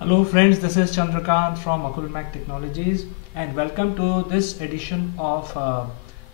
Hello friends, this is Chandrakant from Akulmach Technologies and welcome to this edition of uh,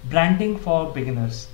branding for beginners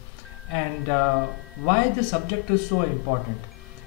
and uh, why this subject is so important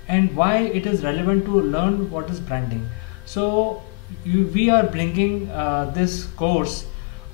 and why it is relevant to learn what is branding. So you, we are bringing uh, this course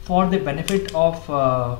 for the benefit of uh,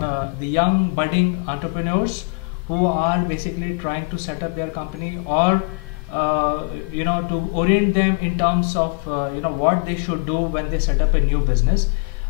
uh, the young budding entrepreneurs who are basically trying to set up their company or you know to orient them in terms of uh, you know what they should do when they set up a new business.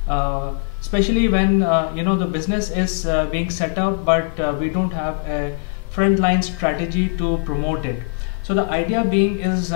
Uh, especially when uh, you know the business is uh, being set up but uh, we don't have a frontline strategy to promote it. So the idea being is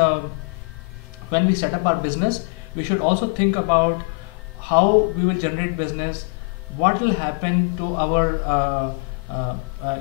when we set up our business we should also think about how we will generate business what will happen to our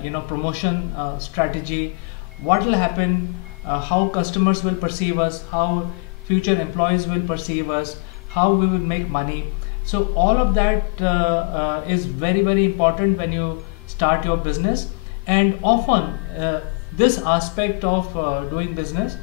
you know promotion strategy what will happen uh, how customers will perceive us, how future employees will perceive us, how we will make money. So all of that uh, uh, is very very important when you start your business and often uh, this aspect of uh, doing business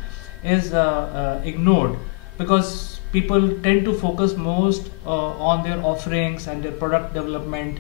is uh, ignored because people tend to focus most on their offerings and their product development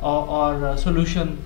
or, or solution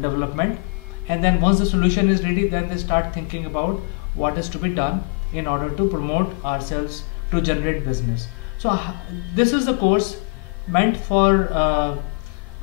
development and then once the solution is ready then they start thinking about what is to be done in order to promote ourselves to generate business. So this is the course meant for uh,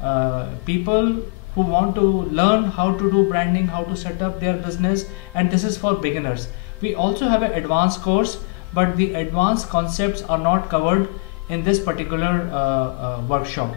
uh, people who want to learn how to do branding how to set up their business and this is for beginners. We also have an advanced course but the advanced concepts are not covered in this particular uh, uh workshop.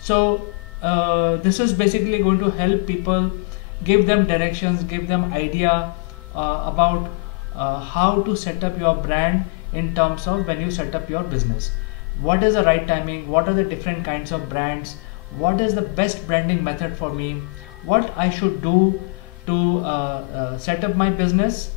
So uh, this is basically going to help people give them directions give them idea uh, about uh, how to set up your brand in terms of when you set up your business. What is the right timing? What are the different kinds of brands? What is the best branding method for me? What i should do to uh, uh, set up my business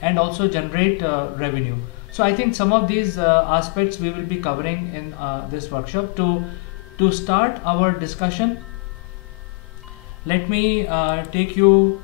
and also generate uh, revenue? So i think some of these uh, aspects we will be covering in this workshop. To to start our discussion let me uh, take you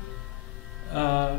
uh,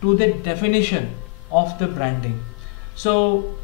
to the definition of the branding. So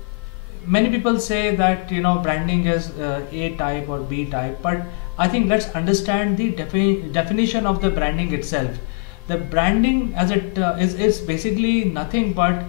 many people say that you know branding is uh, a type or b type but i think let's understand the defi definition of the branding itself. The branding as it uh, is is basically nothing but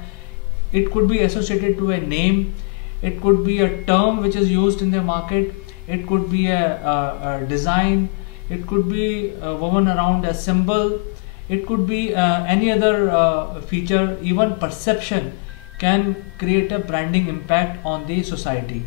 it could be associated to a name it could be a term which is used in the market it could be a, a, a design it could be uh, woven around a symbol. It could be uh, any other uh, feature. Even perception can create a branding impact on the society.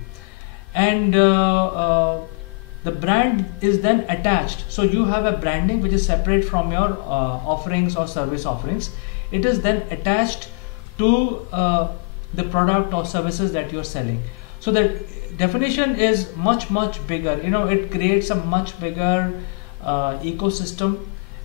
And uh, uh, the brand is then attached. So you have a branding which is separate from your uh, offerings or service offerings. It is then attached to the product or services that you're selling. So the definition is much much bigger. You know it creates a much bigger uh, ecosystem.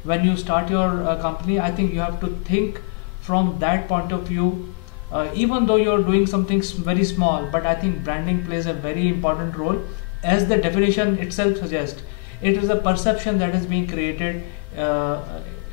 When you start your uh, company i think you have to think from that point of view. Uh, even though you're doing something very small but i think branding plays a very important role. As the definition itself suggests it is a perception that is being created uh,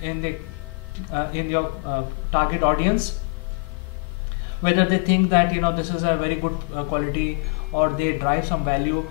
in the uh, in your uh, target audience. Whether they think that you know this is a very good quality or they drive some value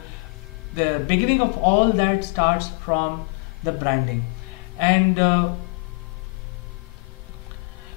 the beginning of all that starts from the branding. And uh,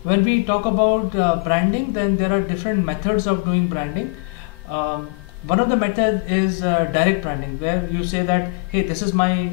when we talk about uh, branding then there are different methods of doing branding. Um, one of the method is uh, direct branding where you say that hey this is my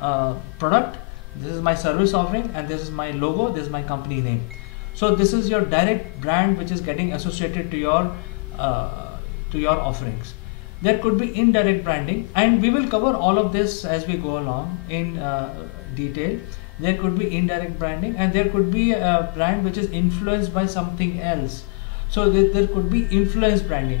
uh, product this is my service offering and this is my logo this is my company name. So this is your direct brand which is getting associated to your uh, to your offerings there could be indirect branding and we will cover all of this as we go along in uh, detail. There could be indirect branding and there could be a brand which is influenced by something else. So there, could be influence branding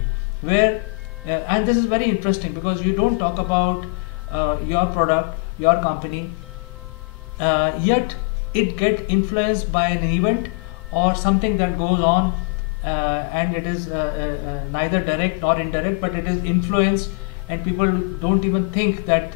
where uh, and this is very interesting because you don't talk about uh, your product your company uh, yet it get influenced by an event or something that goes on and it is uh, uh, neither direct nor indirect but it is influenced and people don't even think that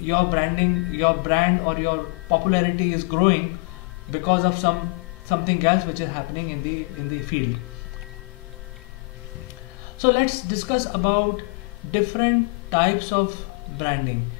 your branding your brand or your popularity is growing because of some something else which is happening in the in the field So let's discuss about different types of branding.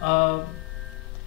Uh,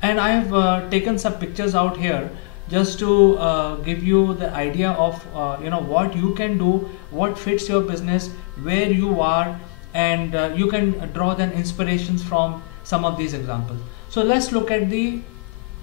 and I have uh, taken some pictures out here just to uh, give you the idea of uh, you know what you can do, what fits your business, where you are, and uh, you can draw then inspirations from some of these examples. So let's look at the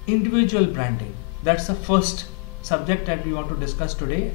individual branding. That's the first subject that we want to discuss today.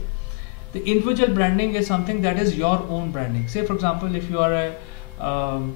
The individual branding is something that is your own branding. Say, for example, if you are a, um,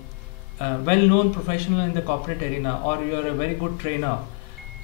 a well-known professional in the corporate arena, or you are a very good trainer,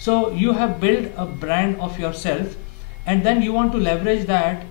so you have built a brand of yourself, and then you want to leverage that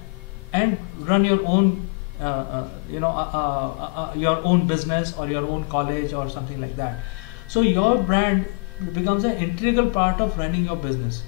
and run your own, uh, uh, you know, uh, uh, uh, your own business or your own college or something like that. So your brand becomes an integral part of running your business.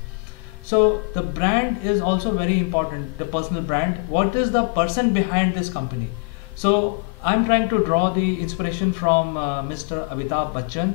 So the brand is also very important, the personal brand. What is the person behind this company? So I'm trying to draw the inspiration from uh, Mr. Amitabh Bachchan,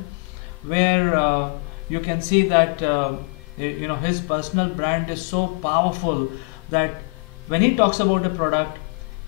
where uh, you can see that uh, you know his personal brand is so powerful that when he talks about a product,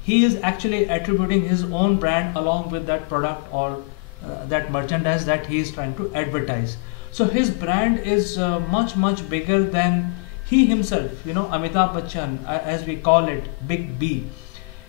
he is actually attributing his own brand along with that product or uh, that merchandise that he is trying to advertise. So his brand is uh, much much bigger than he himself. You know, Amitabh Bachchan, as we call it, Big B,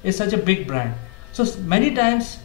is such a big brand. So many times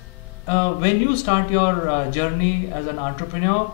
uh, when you start your uh, journey as an entrepreneur,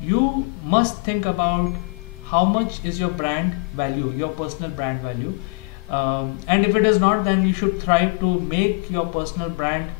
you must think about how much is your brand value, your personal brand value. Um, and if it is not, then you should try to make your personal brand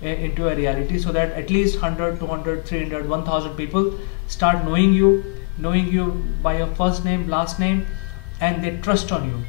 into a reality so that at least 100 200 300 1000 people start knowing you knowing you by your first name last name and they trust on you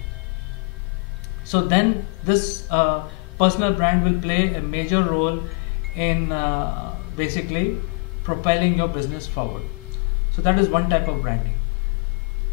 so then this uh, personal brand will play a major role in uh, basically propelling your business forward so that is one type of branding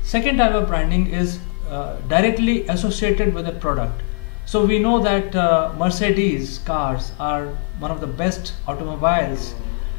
second type of branding is uh, directly associated with a product so we know that uh, Mercedes cars are one of the best automobiles.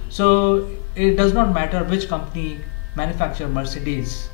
So it does not matter which company manufacture Mercedes.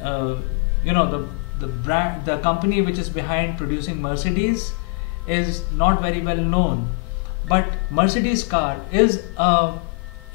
Uh, you know the the brand, the company which is behind producing Mercedes is not very well known, but Mercedes car is uh,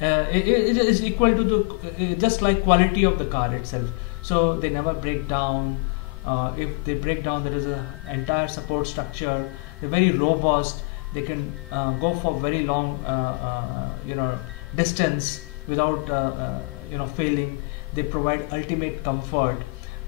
uh, it, it is equal to the uh, just like quality of the car itself. So they never break down. Uh, if they break down there is an entire support structure. They're very robust. They can uh, go for very long uh, uh you know distance without uh, uh, you know failing. They provide ultimate comfort.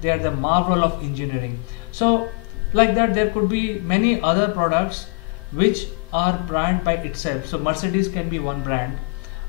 They are the marvel of engineering. So like that there could be many other products which are brand by itself. So mercedes can be one brand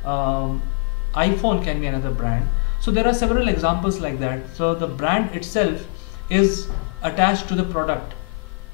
um, iphone can be another brand so there are several examples like that so the brand itself is attached to the product.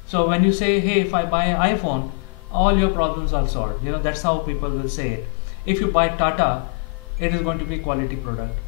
So when you say, hey, if I buy an iPhone, all your problems are solved. You know, that's how people will say it. If you buy Tata, it is going to be quality product.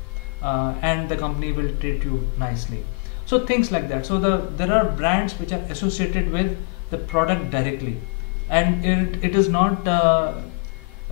Uh, and the company will treat you nicely. So things like that. So the there are brands which are associated with the product directly, and it, it is not uh,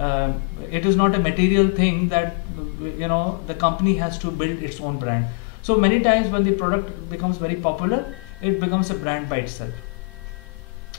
uh, it is not a material thing that you know the company has to build its own brand. So many times when the product becomes very popular, it becomes a brand by itself.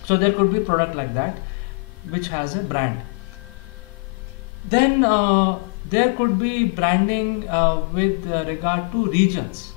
So there could be product like that, which has a brand. Then uh, there could be branding uh, with uh, regard to regions.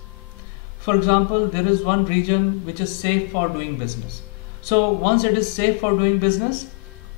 For example, there is one region which is safe for doing business. So once it is safe for doing business,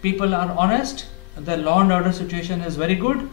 people are honest, the law and order situation is very good,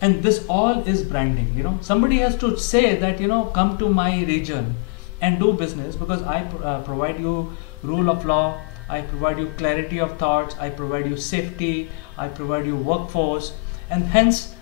and this all is branding you know. Somebody has to say that you know come to my region and do business because i uh, provide you rule of law i provide you clarity of thoughts i provide you safety i provide you workforce. And hence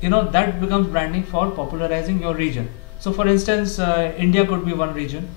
you know that becomes branding for popularizing your region. So for instance uh, india could be one region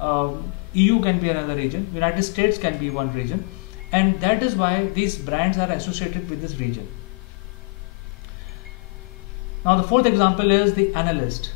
um, eu can be another region united states can be one region and that is why these brands are associated with this region now the fourth example is the analyst.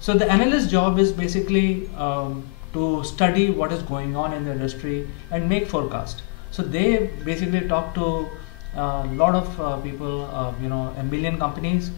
So the analyst job is basically um, to study what is going on in the industry and make forecast. So they basically talk to a uh, lot of uh, people, uh, you know, a million companies,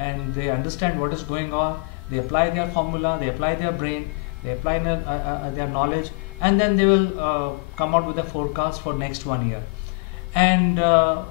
and they understand what is going on. They apply their formula, they apply their brain, they apply their, uh, uh, their knowledge, and then they will uh, come out with a forecast for next one year. And uh,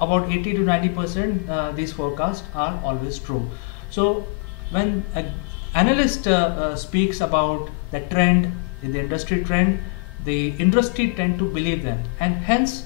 about 80 to 90 percent uh, these forecasts are always true. So when an analyst uh, uh, speaks about the trend in the industry trend the industry tend to believe them. And hence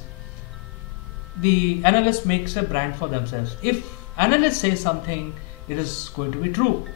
the analyst makes a brand for themselves. If analyst says something it is going to be true.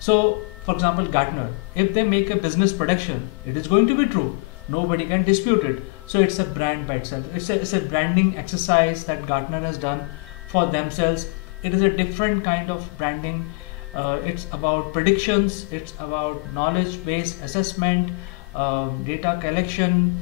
So for example gartner. If they make a business prediction it is going to be true. Nobody can dispute it. So it's a brand by itself. It's a, it's a branding exercise that gartner has done for themselves. It is a different kind of branding. Uh, it's about predictions. It's about knowledge based assessment um, data collection.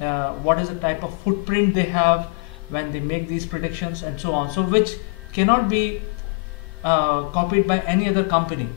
Uh, what is the type of footprint they have when they make these predictions and so on. So which cannot be uh, copied by any other company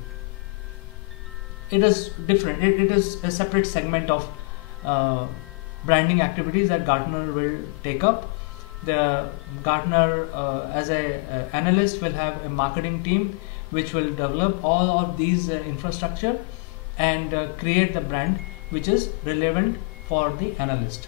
it is different it, it is a separate segment of uh, branding activities that Gartner will take up. The Gartner uh, as a uh, analyst will have a marketing team which will develop all of these uh, infrastructure and uh, create the brand which is relevant for the analyst.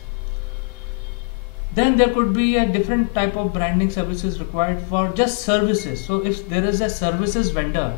Then there could be a different type of branding services required for just services. So if there is a services vendor,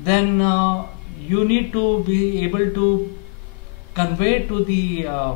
then uh, you need to be able to convey to the uh,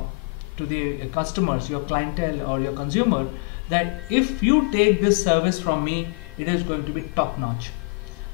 to the customers, your clientele or your consumer that if you take this service from me, it is going to be top notch.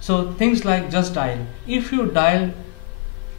So things like Justdial. If you dial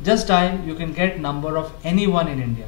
Justdial, you can get number of anyone in India.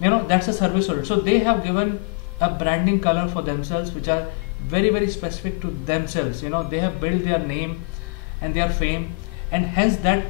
You know that's a service order. So they have given a branding color for themselves, which are very very specific to themselves. You know they have built their name and their fame, and hence that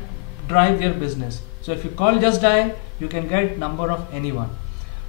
drive their business. So if you call Justdial, you can get number of anyone.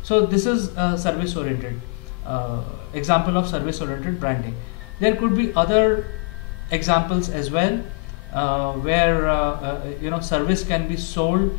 So this is a service oriented uh, example of service oriented branding. There could be other examples as well uh, where uh, uh you know service can be sold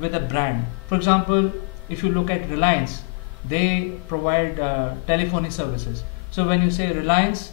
with a brand. For example, if you look at Reliance, they provide uh, telephony services. So when you say Reliance,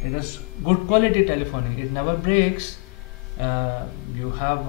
it is good quality telephony. It never breaks. Uh, you have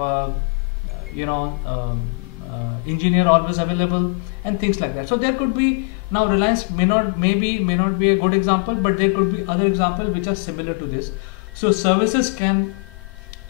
you know um, uh, engineer always available and things like that. So there could be now reliance may not maybe may not be a good example but there could be other example which are similar to this. So services can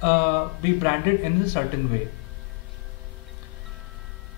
uh, be branded in a certain way.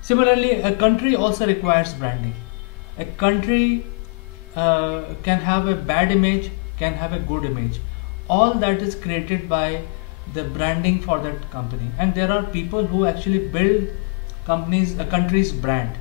Similarly a country also requires branding. A country uh, can have a bad image can have a good image. All that is created by the branding for that company. And there are people who actually build companies a country's brand.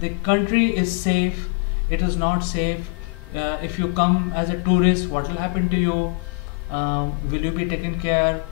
The country is safe. It is not safe. Uh, if you come as a tourist what will happen to you? Um, will you be taken care?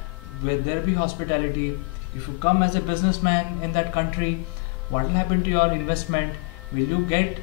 Will there be hospitality? If you come as a businessman in that country what will happen to your investment? Will you get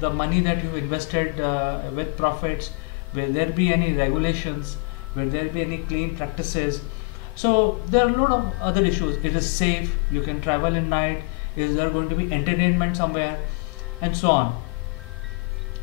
the money that you invested uh, with profits? Will there be any regulations? Will there be any clean practices so there are a lot of other issues. It is safe. You can travel in night. Is there going to be entertainment somewhere? And so on.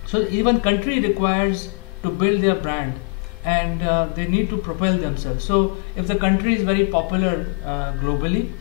So even country requires to build their brand. And uh, they need to propel themselves. So if the country is very popular uh, globally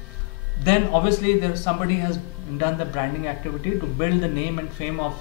then obviously there somebody has done the branding activity to build the name and fame of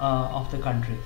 uh, of the country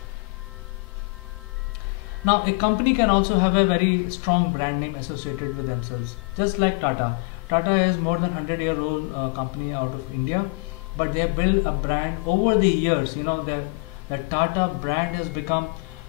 now, a company can also have a very strong brand name associated with themselves, just like Tata. Tata is more than 100 year old uh, company out of India, but they have built a brand over the years. You know, the, the Tata brand has become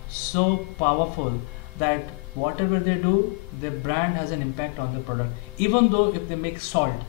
so powerful that whatever they do, the brand has an impact on the product, even though if they make salt.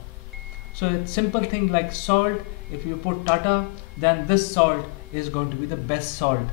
So, a simple thing like salt, if you put Tata, then this salt is going to be the best salt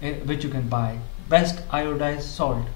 eh, which you can buy best iodized salt.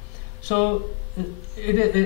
So it, it,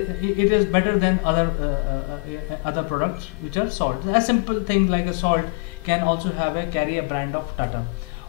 it is better than other uh, uh, uh, other products which are salt. A simple thing like a salt can also have a carry a brand of Tata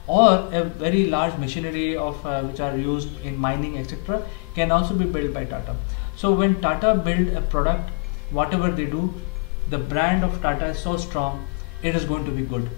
or a very large machinery of uh, which are used in mining etc can also be built by Tata. So when Tata build a product whatever they do the brand of Tata is so strong it is going to be good.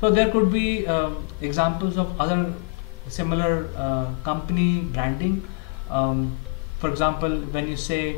So there could be um, examples of other similar uh, company branding. Um, for example, when you say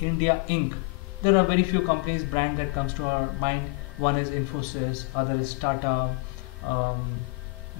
India Inc., there are very few companies brand that comes to our mind. One is Infosys, other is Tata, um,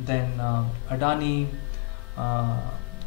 then uh, Adani uh,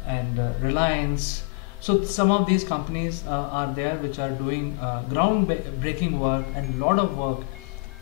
and uh, Reliance. So some of these companies uh, are there which are doing uh, ground-breaking work and a lot of work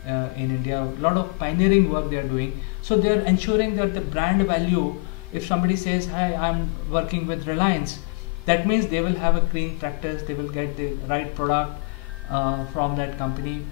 uh, in India, a lot of pioneering work they are doing. So they are ensuring that the brand value, if somebody says, "Hi, I'm working with Reliance," that means they will have a clean practice. They will get the right product uh, from that company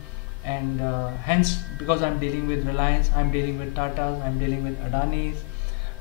and uh, hence because I'm dealing with Reliance, I'm dealing with Tata's, I'm dealing with Adani's,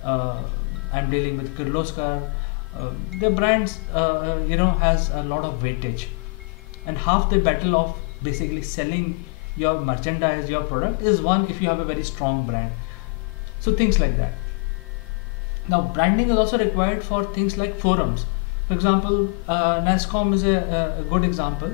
uh, I'm dealing with Kirloskar. Uh, the brands, uh, uh, you know, has a lot of weightage, and half the battle of basically selling your merchandise, your product is one if you have a very strong brand. So things like that. Now branding is also required for things like forums. For example, uh, NASSCOM is a, a good example.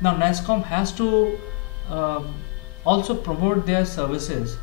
Now NASSCOM has to um, also promote their services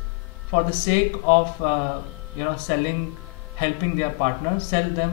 for the sake of uh, you know selling helping their partners sell them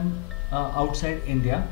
uh, outside india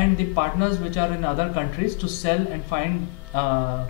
and the partners which are in other countries to sell and find uh,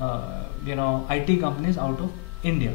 uh you know it companies out of india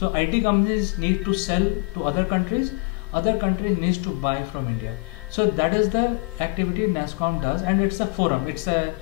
so it companies need to sell to other countries other countries needs to buy from india so that is the activity NASSCOM does and it's a forum it's a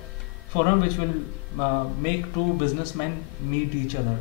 forum which will uh, make two businessmen meet each other.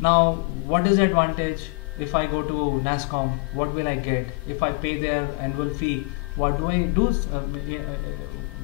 Now, what is the advantage if I go to NASSCOM? What will I get? If I pay their annual fee, what do I do? Uh, uh,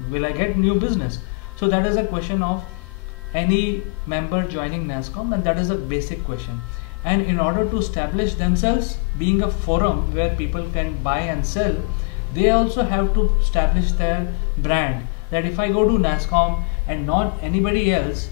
will I get new business? So that is a question of any member joining NASSCOM, and that is a basic question. And in order to establish themselves, being a forum where people can buy and sell, they also have to establish their brand. That if I go to NASSCOM and not anybody else,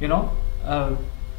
you know, uh,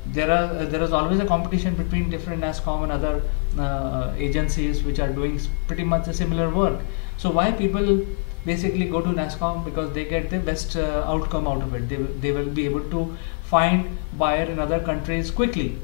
there are uh, there is always a competition between different NASSCOM and other uh, agencies which are doing pretty much a similar work. So why people basically go to NASSCOM because they get the best uh, outcome out of it. They, they will be able to find buyer in other countries quickly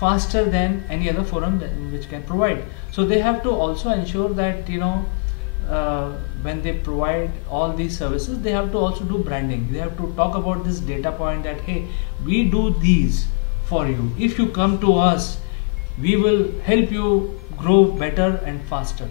faster than any other forum which can provide. So they have to also ensure that you know uh, when they provide all these services they have to also do branding. They have to talk about this data point that hey we do these for you. If you come to us we will help you grow better and faster.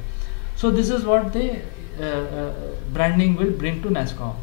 So this is what the uh, uh, branding will bring to NASSCOM.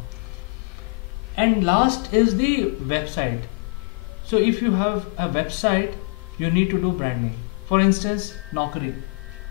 and last is the website. So if you have a website you need to do branding for instance Naukri.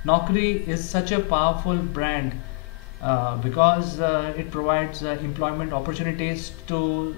Naukri is such a powerful brand uh, because uh, it provides uh, employment opportunities to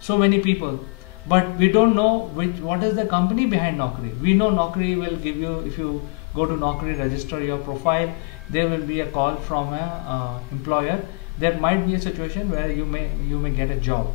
so many people. But we don't know which what is the company behind Naukri. We know Naukri will give you if you go to Naukri register your profile there will be a call from a uh, employer. There might be a situation where you may you may get a job.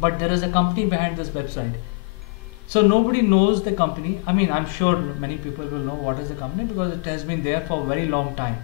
But there is a company behind this website so nobody knows the company I mean I'm sure many people will know what is the company because it has been there for a very long time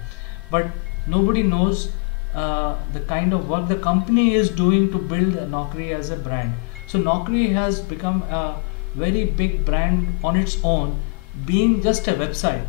but nobody knows uh, the kind of work the company is doing to build Naukri as a brand. So Naukri has become a very big brand on its own, being just a website,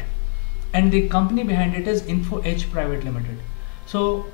and the company behind it is Info Edge Private Limited. So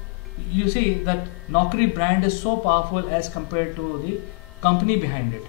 you see that Naukri brand is so powerful as compared to the company behind it.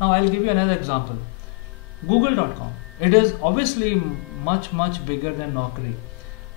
Now I'll give you another example. Google.com. It is obviously much much bigger than Naukri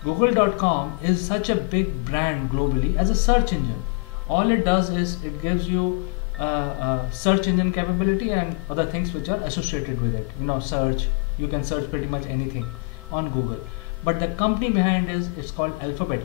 Google.com is such a big brand globally as a search engine. All it does is it gives you uh, uh, search engine capability and other things which are associated with it. You know, search, you can search pretty much anything on Google. But the company behind is it's called Alphabet,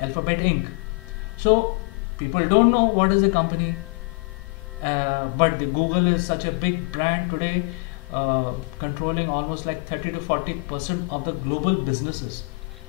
Alphabet Inc. So people don't know what is the company, uh, but the Google is such a big brand today uh, controlling almost like 30 to 40 percent of the global businesses.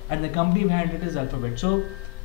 And the company behind it is alphabet. So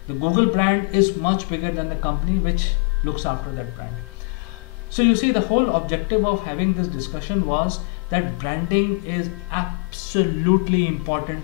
the google brand is much bigger than the company which looks after that brand. So you see the whole objective of having this discussion was that branding is absolutely important.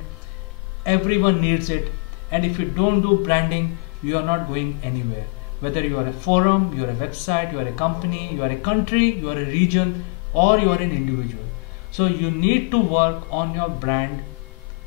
Everyone needs it. And if you don't do branding you are not going anywhere whether you are a forum, you are a website, you are a company, you are a country, you are a region, or you are an individual. So you need to work on your brand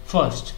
first.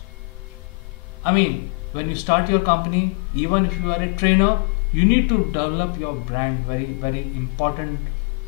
I mean, when you start your company, even if you are a trainer, you need to develop your brand. Very, very important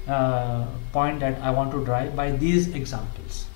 uh, point that I want to drive by these examples.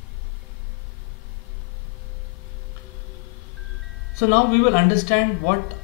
So now we will understand what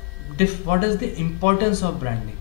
what is the importance of branding?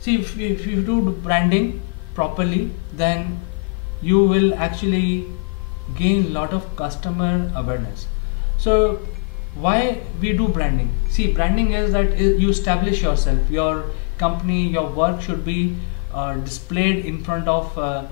See if, if you do branding properly then you will actually gain lot of customer awareness. So why we do branding? See branding is that you establish yourself. Your company your work should be uh, displayed in front of uh,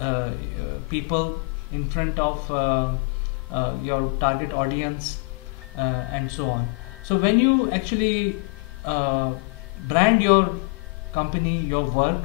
uh, people in front of uh, uh, your target audience. uh, and so on. So when you actually brand your company your work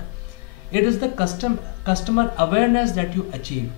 it is the custom customer awareness that you achieve.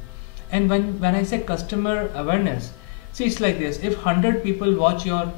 And when when i say customer awareness see it's like this. If 100 people watch your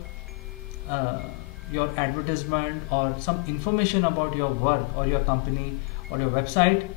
uh, your advertisement or some information about your work or your company or your website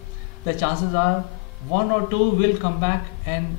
the chances are one or two will come back and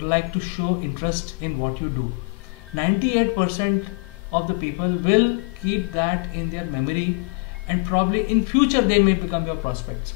like to show interest in what you do 98% of the people will keep that in their memory and probably in future they may become your prospects.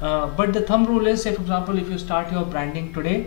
Uh, but the thumb rule is say for example if you start your branding today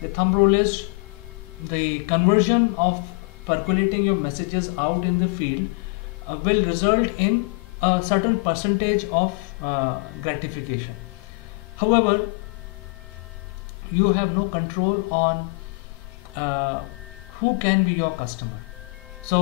the thumb rule is the conversion of percolating your messages out in the field uh, will result in a certain percentage of uh, gratification. However you have no control on uh, who can be your customer? So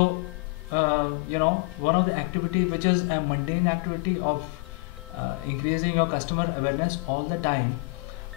uh, you know one of the activity which is a mundane activity of uh, increasing your customer awareness all the time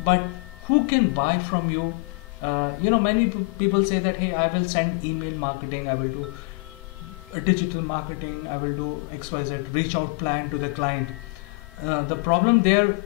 but who can buy from you? Uh, you know many people say that hey i will send email marketing i will do digital marketing i will do xyz reach out plan to the client. Uh, the problem there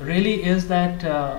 really is that uh,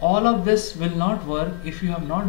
all of this will not work if you have not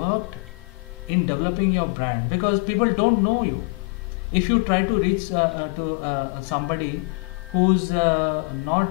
worked in developing your brand because people don't know you. If you try to reach uh, uh, to uh, somebody who's uh, not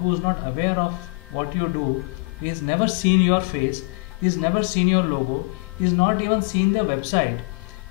who's not aware of what you do he's never seen your face he's never seen your logo he's not even seen the website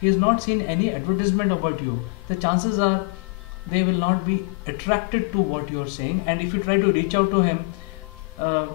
he's not seen any advertisement about you the chances are they will not be attracted to what you're saying. And if you try to reach out to him uh,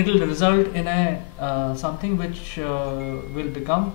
it will result in a uh, something which uh, will become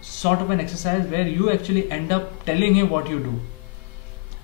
sort of an exercise where you actually end up telling him what you do.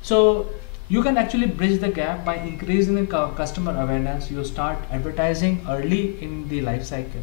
So you can actually bridge the gap by increasing the customer awareness. You start advertising early in the life cycle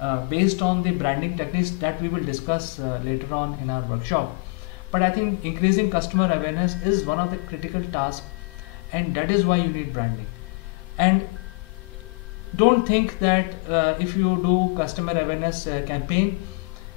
uh, based on the branding techniques that we will discuss uh, later on in our workshop. But i think increasing customer awareness is one of the critical tasks and that is why you need branding. And don't think that uh, if you do customer awareness uh, campaign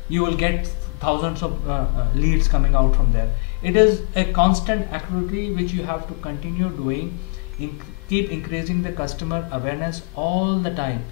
you will get thousands of uh, uh, leads coming out from there. It is a constant activity which you have to continue doing in, keep increasing the customer awareness all the time.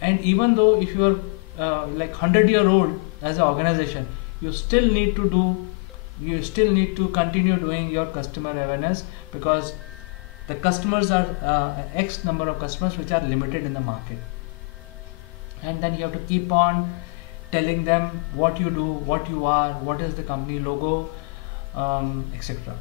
And even though if you are uh, like 100 year old as an organization you still need to do you still need to continue doing your customer awareness because the customers are uh, x number of customers which are limited in the market. And then you have to keep on telling them what you do what you are what is the company logo um, etc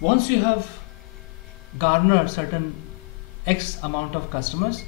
once you have garnered certain x amount of customers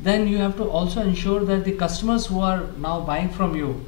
then you have to also ensure that the customers who are now buying from you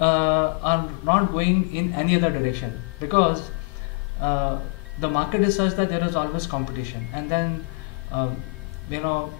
uh, are not going in any other direction because uh, the market is such that there is always competition. And then um, you know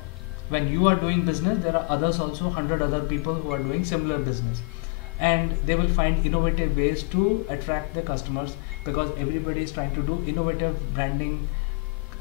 when you are doing business there are others also 100 other people who are doing similar business. And they will find innovative ways to attract the customers because everybody is trying to do innovative branding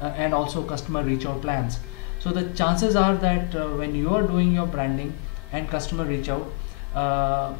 uh, and also customer reach out plans. So the chances are that uh, when you are doing your branding and customer reach out uh,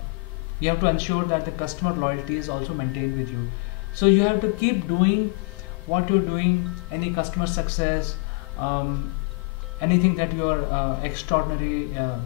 you have to ensure that the customer loyalty is also maintained with you. So you have to keep doing what you're doing any customer success um, anything that your uh, extraordinary uh, uh,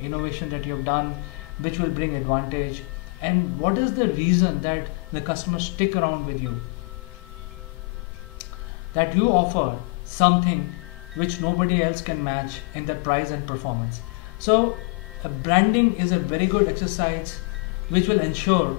innovation that you have done which will bring advantage. And what is the reason that the customers stick around with you? That you offer something which nobody else can match in the price and performance. So branding is a very good exercise which will ensure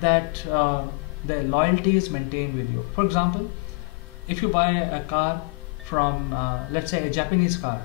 that uh, the loyalty is maintained with you. For example, if you buy a car from, uh, let's say, a Japanese car,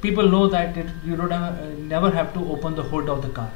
people know that it, you don't have, uh, never have to open the hood of the car.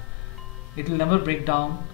It will never break down.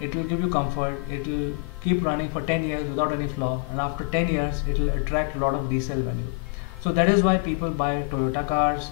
It will give you comfort. It will keep running for 10 years without any flaw. And after 10 years it will attract a lot of resale value. So that is why people buy toyota cars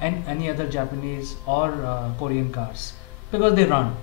and any other japanese or uh, korean cars because they run.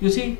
You see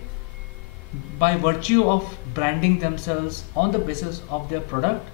by virtue of branding themselves on the basis of their product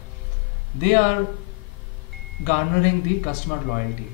they are garnering the customer loyalty.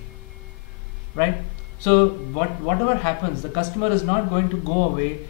Right? So what whatever happens the customer is not going to go away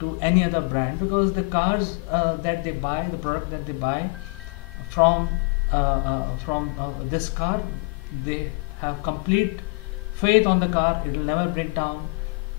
to any other brand because the cars uh, that they buy the product that they buy from uh, uh, from uh, this car they have complete faith on the car. It will never break down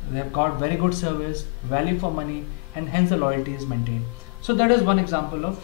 they have got very good service value for money and hence the loyalty is maintained. So that is one example of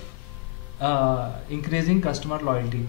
uh, increasing customer loyalty.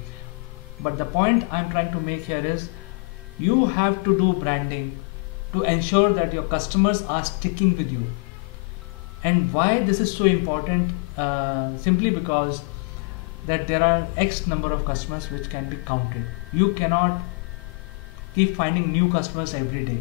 But the point i'm trying to make here is you have to do branding to ensure that your customers are sticking with you. And why this is so important uh, simply because that there are x number of customers which can be counted. You cannot keep finding new customers every day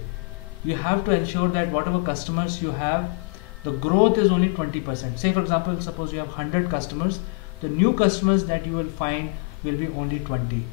you have to ensure that whatever customers you have the growth is only 20% say for example suppose you have 100 customers the new customers that you will find will be only 20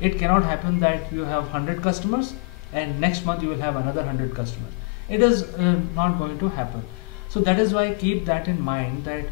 it cannot happen that you have 100 customers and next month you will have another 100 customers. It is uh, not going to happen. So that is why keep that in mind that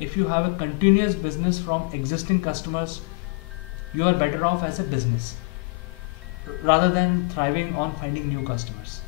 if you have a continuous business from existing customers you are better off as a business rather than thriving on finding new customers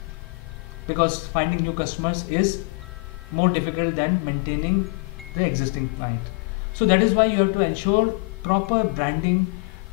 because finding new customers is more difficult than maintaining the existing client. So that is why you have to ensure proper branding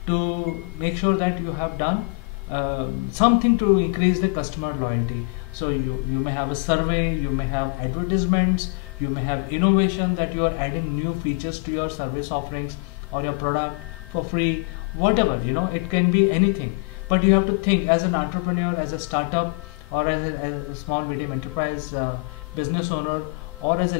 to make sure that you have done uh, something to increase the customer loyalty. So you you may have a survey you may have advertisements you may have innovation that you are adding new features to your service offerings or your product for free whatever you know it can be anything. But you have to think as an entrepreneur as a startup or as a, as a small medium enterprise uh, business owner or as a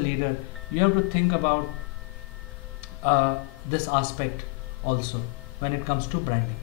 leader you have to think about uh, this aspect also when it comes to branding.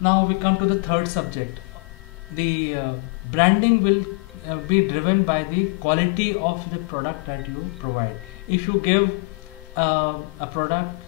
Now we come to the third subject. The uh, branding will uh, be driven by the quality of the product that you provide. If you give uh, a product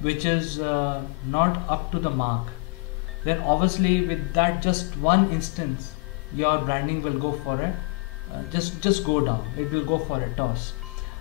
which is uh, not up to the mark, then obviously with that just one instance, your branding will go for a uh, just just go down. It will go for a toss.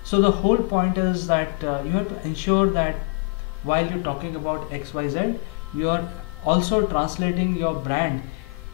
So the whole point is that uh, you have to ensure that while you're talking about xyz you are also translating your brand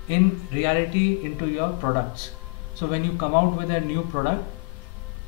in reality into your products. So when you come out with a new product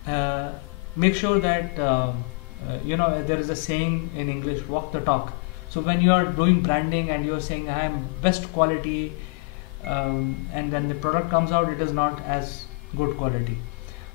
uh, make sure that uh, uh you know there is a saying in english walk the talk so when you are doing branding and you're saying i am best quality um, and then the product comes out it is not as good quality.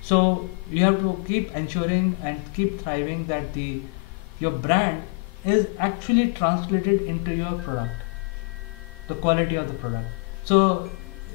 So you have to keep ensuring and keep thriving that the your brand is actually translated into your product the quality of the product. So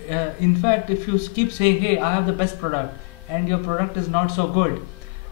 uh, in fact if you keep saying hey i have the best product and your product is not so good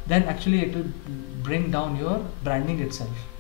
then actually it will bring down your branding itself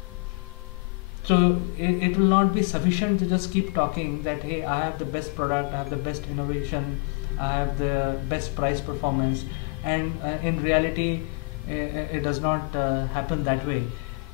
so it, it will not be sufficient to just keep talking that hey i have the best product i have the best innovation i have the best price performance. And uh, in reality it does not uh, happen that way.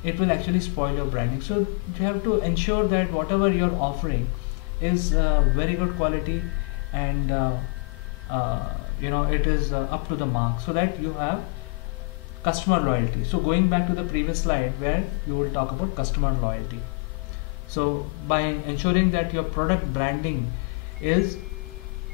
It will actually spoil your branding. So you have to ensure that whatever you're offering is uh, very good quality and uh, uh, you know it is uh, up to the mark so that you have customer loyalty so going back to the previous slide where you will talk about customer loyalty so by ensuring that your product branding is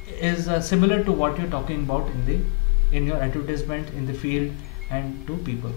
is similar to what you're talking about in the in your advertisement in the field and to people.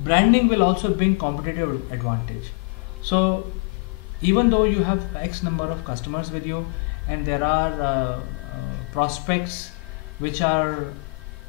Branding will also bring competitive advantage. So even though you have X number of customers with you and there are uh, uh, prospects which are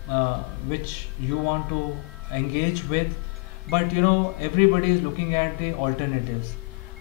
uh, which you want to engage with. But you know everybody is looking at the alternatives.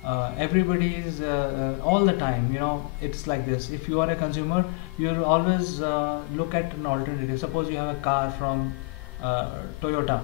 Uh, everybody is uh, uh, all the time you know it's like this. If you are a consumer you'll always uh, look at an alternative. Suppose you have a car from uh, Toyota.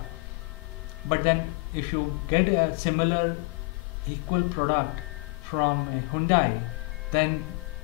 But then if you get a similar equal product from Hyundai then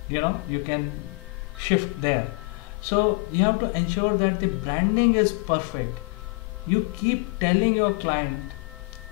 you know you can shift there so you have to ensure that the branding is perfect. You keep telling your client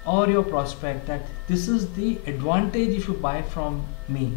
or your prospect that this is the advantage if you buy from me.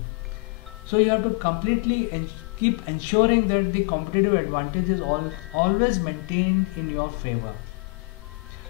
So you have to completely en- keep ensuring that the competitive advantage is all, always maintained in your favor.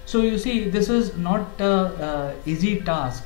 So you see this is not a, easy task.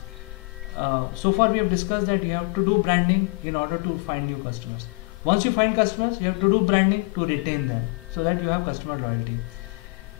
Uh, so far we have discussed that you have to do branding in order to find new customers once you find customers you have to do branding to retain them so that you have customer loyalty.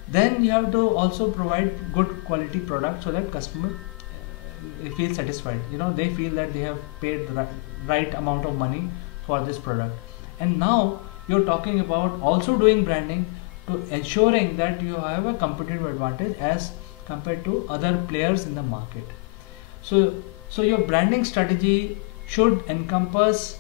Then you have to also provide good quality product so that customer uh, feel satisfied. You know they feel that they have paid the right, right amount of money for this product. And now you're talking about also doing branding to ensuring that you have a competitive advantage as compared to other players in the market. So so your branding strategy should encompass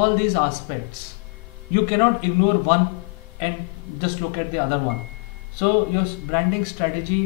all these aspects you cannot ignore one and just look at the other one so your branding strategy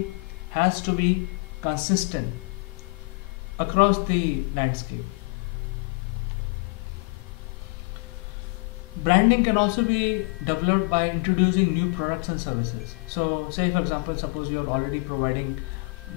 has to be consistent across the landscape. Branding can also be developed by introducing new products and services. So say for example, suppose you're already providing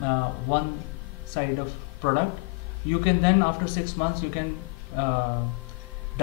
uh, one side of product, you can then after six months you can uh,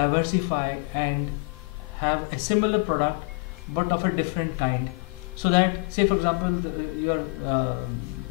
diversify and have a similar product but of a different kind. So that say for example you're uh,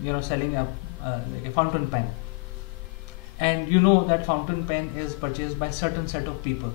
you know selling a uh, like a fountain pen. And you know that fountain pen is purchased by certain set of people.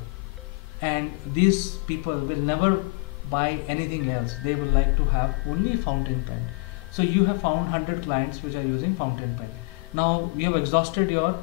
And these people will never buy anything else. They will like to have only fountain pen. So you have found 100 clients which are using fountain pen. Now you have exhausted your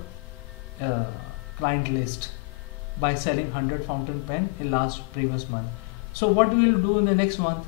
uh, client list by selling 100 fountain pen in last previous month. So what we will do in the next month?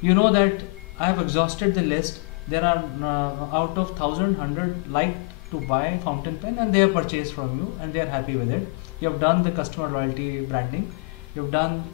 You know that I have exhausted the list. There are uh, out of thousand hundred like to buy fountain pen and they have purchased from you and they are happy with it. You have done the customer loyalty branding. You have done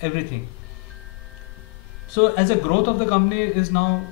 everything. So as a growth of the company is now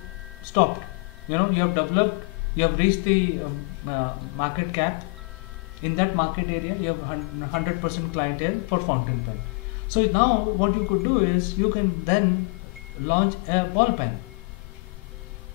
stopped. You know you have developed you have reached the um, uh, market cap in that market area you have 100% clientele for fountain pen. So now what you could do is you can then launch a ball pen.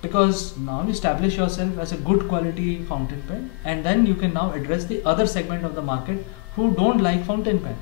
Because now you establish yourself as a good quality fountain pen and then you can now address the other segment of the market who don't like fountain pen.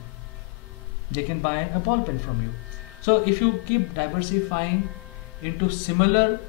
They can buy a ball pen from you. So if you keep diversifying into similar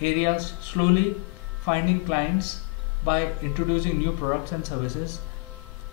areas slowly finding clients by introducing new products and services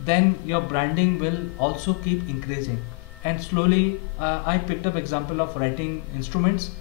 then your branding will also keep increasing. And slowly uh, I picked up example of writing instruments.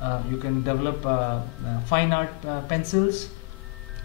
Uh, you can develop uh, uh fine art uh, pencils.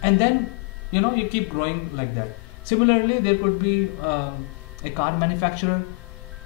And then you know you keep growing like that. Similarly there could be um, a car manufacturer.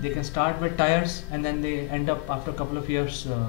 They can start with tires and then they end up after a couple of years uh,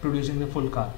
producing the full car.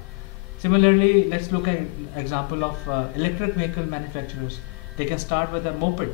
Similarly let's look at example of electric vehicle manufacturers. They can start with a moped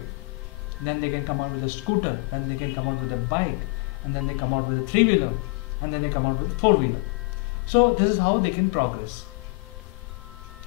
then they can come out with a scooter then they can come out with a bike and then they come out with a three wheeler and then they come out with a four wheeler so this is how they can progress.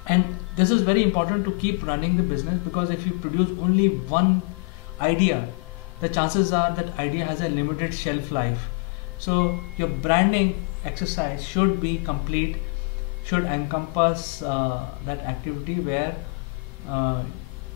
And this is very important to keep running the business because if you produce only one idea the chances are that idea has a limited shelf life. So your branding exercise should be complete should encompass uh, that activity where uh,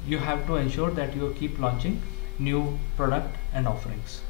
you have to ensure that you keep launching new product and offerings.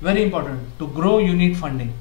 Very important to grow you need funding.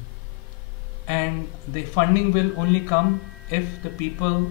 And the funding will only come if the people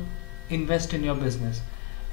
invest in your business.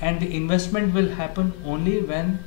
And the investment will happen only when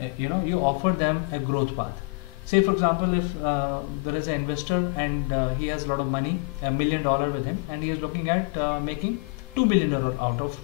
uh, you know you offer them a growth path. Say for example if uh, there is an investor and uh, he has a lot of money a million dollar with him and he is looking at uh, making two million dollar out of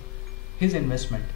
his investment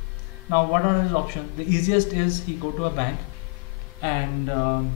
now what are his options? The easiest is he go to a bank and um,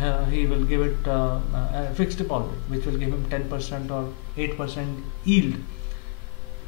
uh, he will give it uh, a fixed deposit which will give him 10% or 8% yield.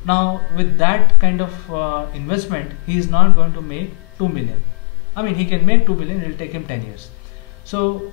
Now with that kind of uh, investment he is not going to make 2 million. I mean he can make 2 million it will take him 10 years. So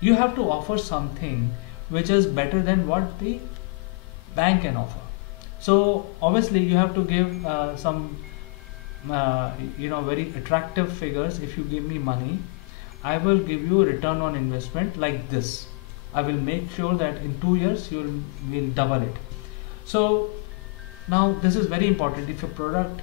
you have to offer something which is better than what the bank can offer. So obviously you have to give uh, some uh, you know very attractive figures if you give me money i will give you a return on investment like this. I will make sure that in two years you will, double it. So now this is very important. If your product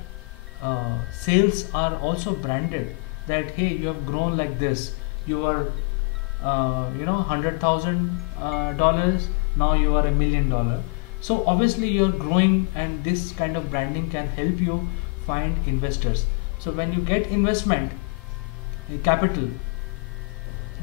uh, sales are also branded that hey you have grown like this you are uh, you know hundred thousand uh, dollars now you are a million dollar. So obviously you're growing and this kind of branding can help you find investors. So when you get investment uh, capital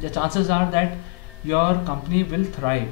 the chances are that your company will thrive.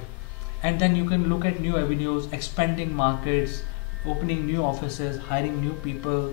And then you can look at new avenues expanding markets opening new offices hiring new people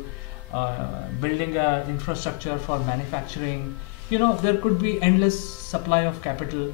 uh, building a infrastructure for manufacturing. You know there could be endless supply of capital.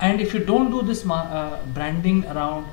And if you don't do this uh, branding around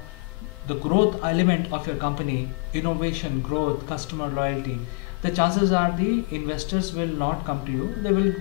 the growth element of your company innovation growth customer loyalty the chances are the investors will not come to you. They will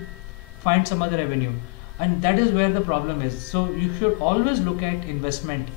find some other avenue. And that is where the problem is. So you should always look at investment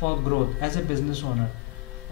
for growth as a business owner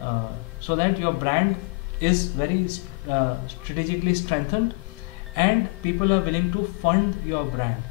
uh, so that your brand is very uh, strategically strengthened and people are willing to fund your brand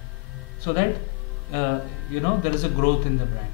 so that uh, you know there is a growth in the brand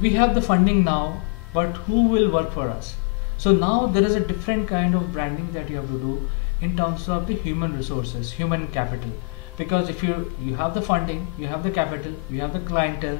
we have the funding now but who will work for us? So now there is a different kind of branding that you have to do in terms of the human resources human capital. Because if you you have the funding you have the capital you have the clientele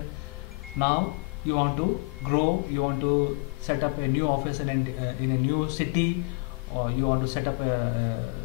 now you want to grow you want to set up a new office in a, uh, in a new city or you want to set up a,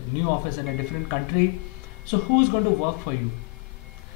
a new office in a different country so who's going to work for you?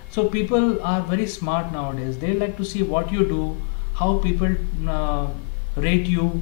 So people are very smart nowadays. They like to see what you do how people uh, rate you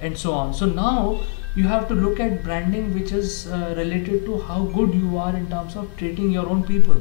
and so on. So now you have to look at branding which is uh, related to how good you are in terms of treating your own people.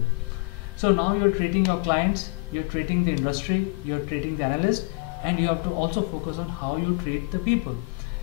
So now you're treating your clients you're treating the industry you're treating the analyst and you have to also focus on how you treat the people.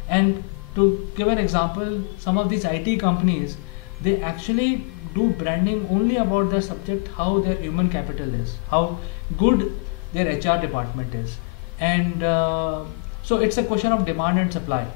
And to give an example some of these IT companies they actually do branding only about their subject how their human capital is how good their HR department is and uh, so it's a question of demand and supply.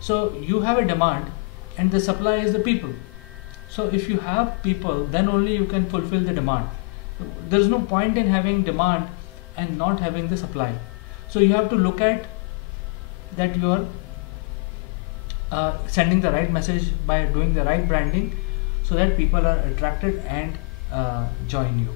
So you have a demand and the supply is the people. So if you have people then only you can fulfill the demand. There is no point in having demand and not having the supply. So you have to look at that you are uh, sending the right message by doing the right branding so that people are attracted and uh, join you.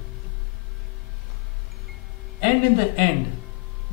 And in the end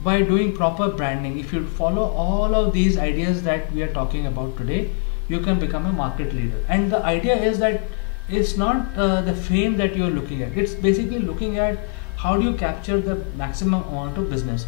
by doing proper branding if you follow all of these ideas that we are talking about today you can become a market leader. And the idea is that it's not uh, the fame that you're looking at. It's basically looking at how do you capture the maximum amount of business.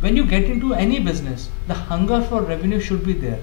When you get into any business the hunger for revenue should be there.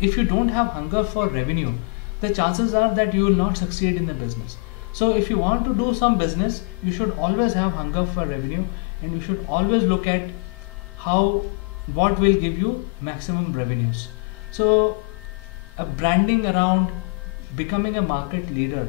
If you don't have hunger for revenue the chances are that you will not succeed in the business. So if you want to do some business you should always have hunger for revenue and you should always look at how what will give you maximum revenues. So a branding around becoming a market leader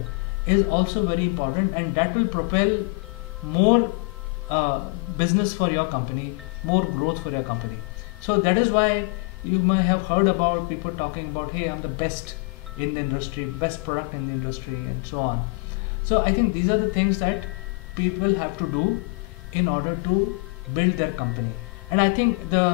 is also very important and that will propel more uh, business for your company more growth for your company. So that is why you may have heard about people talking about hey i'm the best in the industry best product in the industry and so on. So i think these are the things that people have to do in order to build their company. And i think the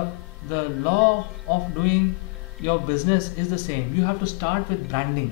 the law of doing your business is the same. You have to start with branding.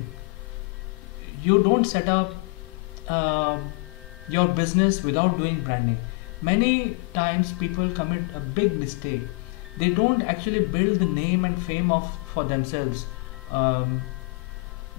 You don't set up uh, your business without doing branding. Many times people commit a big mistake. They don't actually build the name and fame of for themselves um,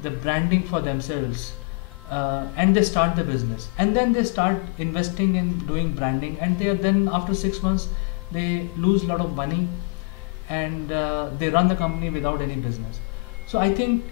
the branding for themselves uh, and they start the business. And then they start investing in doing branding. And they are then after six months they lose a lot of money and uh, they run the company without any business. So i think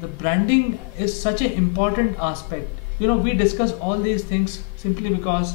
the branding is such an important aspect. You know we discuss all these things simply because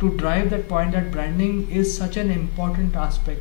to drive that point that branding is such an important aspect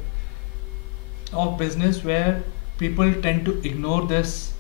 of business where people tend to ignore this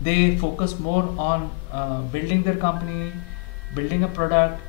they focus more on uh, building their company building a product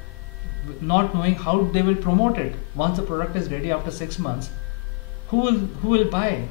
not knowing how they will promote it. Once the product is ready after six months who will who will buy?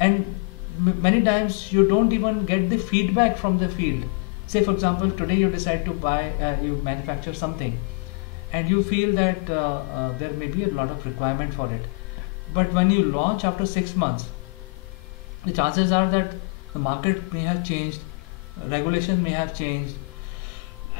And many times you don't even get the feedback from the field. Say for example today you decide to buy uh, you manufacture something and you feel that uh, uh, there may be a lot of requirement for it. But when you launch after six months the chances are that the market may have changed regulations may have changed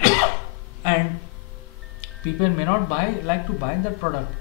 and people may not buy like to buy that product.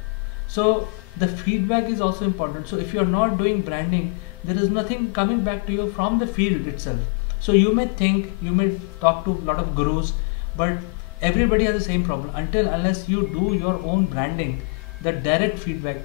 So the feedback is also important. So if you are not doing branding there is nothing coming back to you from the field itself. So you may think you may talk to a lot of gurus but everybody has the same problem. Until unless you do your own branding the direct feedback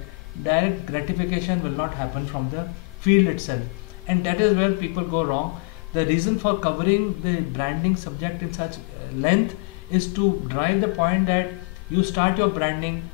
direct gratification will not happen from the field itself and that is where people go wrong. The reason for covering the branding subject in such uh, length is to drive the point that you start your branding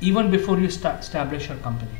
even before you start establish your company.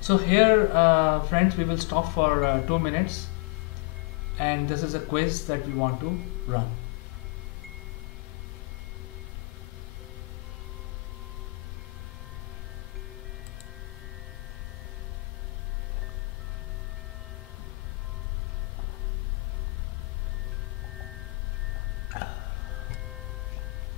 So here uh, friends we will stop for uh, two minutes. And this is a quiz that we want to run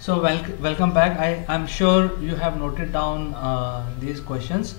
So wel- welcome back. I am sure you have noted down uh, these questions.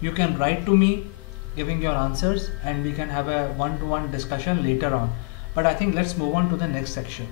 You can write to me giving your answers and we can have a one-to-one discussion later on. But I think let's move on to the next section.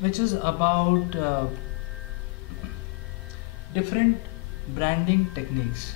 Which is about uh, different branding techniques.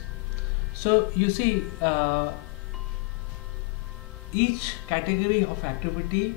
So you see, uh, each category of activity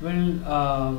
will uh,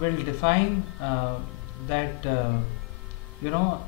will define uh, that uh, you know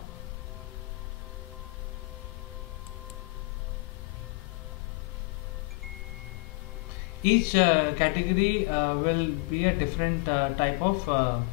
each uh, category uh, will be a different uh, type of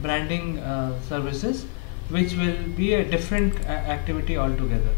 branding services which will be a different activity altogether.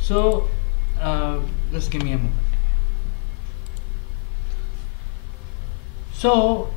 So just give me a moment so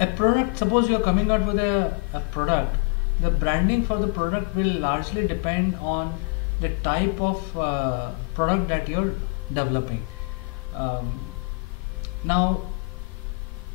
a product suppose you are coming out with a, a product the branding for the product will largely depend on the type of uh, product that you're developing. Um, now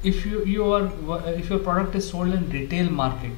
if you you are if your product is sold in retail market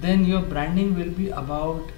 then your branding will be about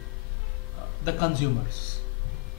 uh, the consumers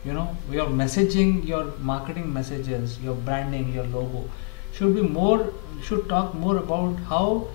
you know your messaging your marketing messages your branding your logo. Should be more should talk more about how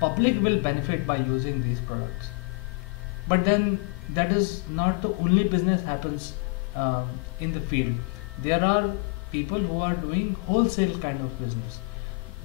public will benefit by using these products. But then that is not the only business happens um, in the field. There are people who are doing wholesale kind of business.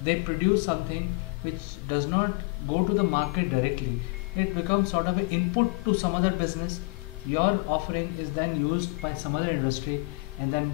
They produce something which does not go to the market directly. It becomes sort of an input to some other business your offering is then used by some other industry and then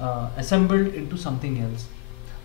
uh, assembled into something else.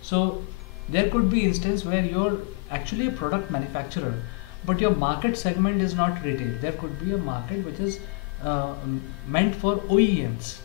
So there could be instance where you're actually a product manufacturer but your market segment is not retail. There could be a market which is uh, meant for OEMs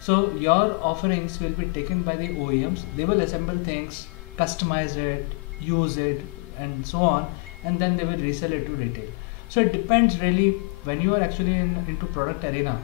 so your offerings will be taken by the OEMs they will assemble things customize it use it and so on and then they will resell it to retail. So it depends really when you are actually in, into product arena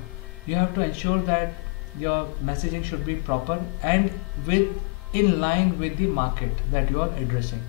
you have to ensure that your messaging should be proper and with in line with the market that you are addressing.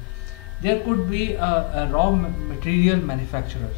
There could be a, a raw material manufacturer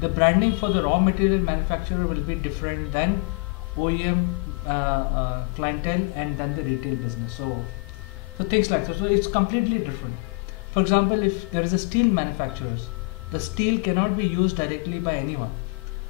the branding for the raw material manufacturer will be different than OEM uh, uh, clientele and then the retail business. So so things like that. So it's completely different. For example if there is a steel manufacturers the steel cannot be used directly by anyone.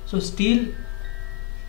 So steel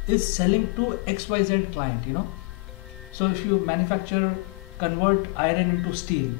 is selling to xyz client you know. So if you manufacture convert iron into steel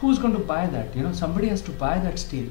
who's going to buy that you know? Somebody has to buy that steel.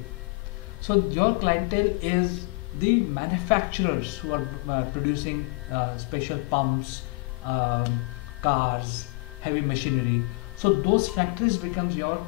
So your clientele is the manufacturers who are uh, producing uh, special pumps um, cars heavy machinery. So those factories becomes your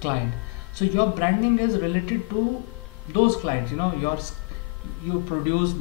client so your branding is related to those clients you know your you produce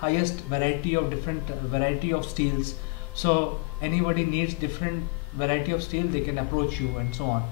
highest variety of different uh, variety of steels. So anybody needs different variety of steel they can approach you and so on.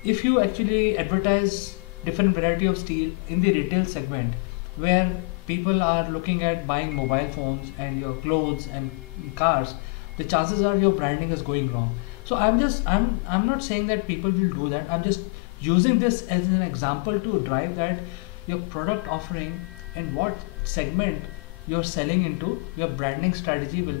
If you actually advertise different variety of steel in the retail segment where people are looking at buying mobile phones and your clothes and cars the chances are your branding is going wrong. So i'm just i'm i'm not saying that people will do that. I'm just using this as an example to drive that your product offering and what segment you're selling into your branding strategy will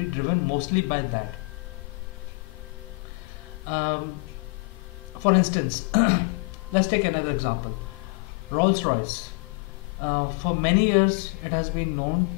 be driven mostly by that. Um, for instance let's take another example. Rolls-Royce. Uh, for many years it has been known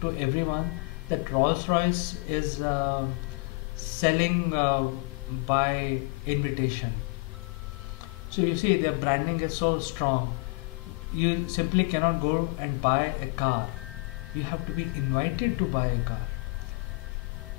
to everyone that Rolls-Royce is uh, selling uh, by invitation so you see their branding is so strong. You simply cannot go and buy a car. You have to be invited to buy a car.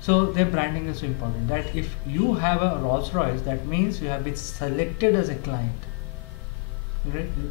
So their branding is so important that if you have a Rolls Royce that means you have been selected as a client.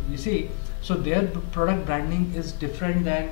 You see so their product branding is different than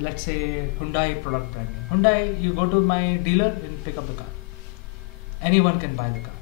let's say Hyundai product branding. Hyundai you go to my dealer and pick up the car. Anyone can buy the car.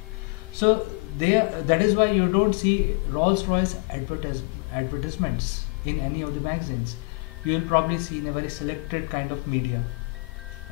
So they that is why you don't see Rolls Royce advertise, advertisements in any of the magazines. You will probably see in a very selected kind of media.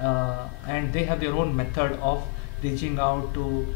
Uh, and they have their own method of reaching out to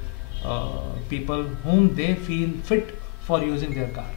uh, people whom they feel fit for using their car.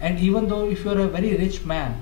And even though if you're a very rich man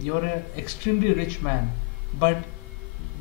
you're an extremely rich man but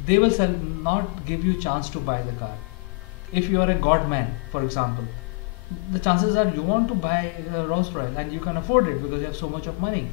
they will not give you a chance to buy the car. If you are a god man for example the chances are you want to buy a Rolls Royce and you can afford it because you have so much of money.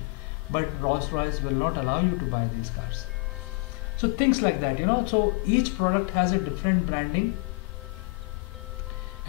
But Rolls Royce will not allow you to buy these cars. So things like that you know. So each product has a different branding.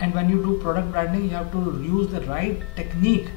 And when you do product branding you have to use the right technique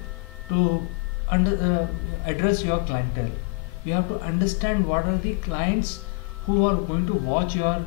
to under, uh, address your clientele. You have to understand what are the clients who are going to watch your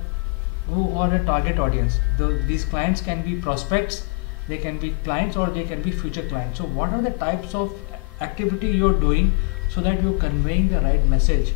who are a target audience. The, these clients can be prospects they can be clients or they can be future clients. So what are the types of activity you're doing so that you're conveying the right message?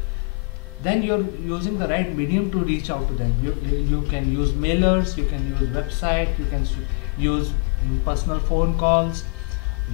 Then you're using the right medium to reach out to them. You, you can use mailers you can use website you can use personal phone calls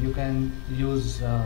you can use uh,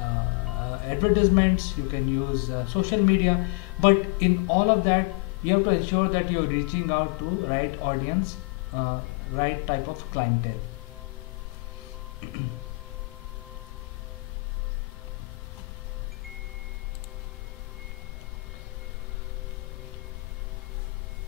uh, advertisements you can use uh, social media. But in all of that you have to ensure that you're reaching out to right audience uh, right type of clientele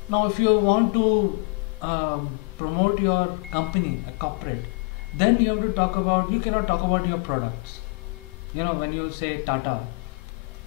now if you want to um, promote your company a corporate then you have to talk about you cannot talk about your products. You know when you say tata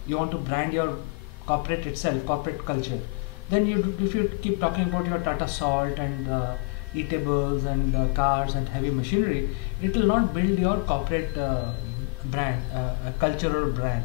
you want to brand your corporate itself corporate culture then you if you keep talking about your tata salt and uh, eatables and uh, cars and heavy machinery it will not build your corporate uh, brand uh, a cultural brand.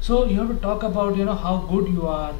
So you have to talk about you know how good you are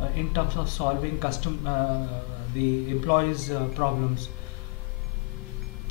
uh, in terms of solving custom uh, the employees problems.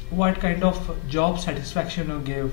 What kind of job satisfaction you give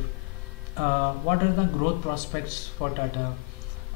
uh, what are the growth prospects for Tata?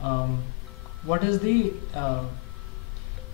Um, what is the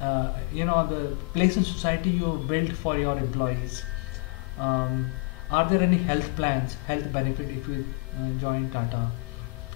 uh, you know the place in society you built for your employees. Um, are there any health plans health benefit if you uh, join Tata?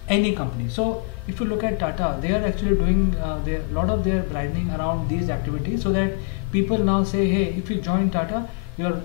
Any company. So if you look at Tata they are actually doing uh, a lot of their branding around these activities so that people now say hey if you join Tata you're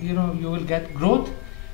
you know you will get growth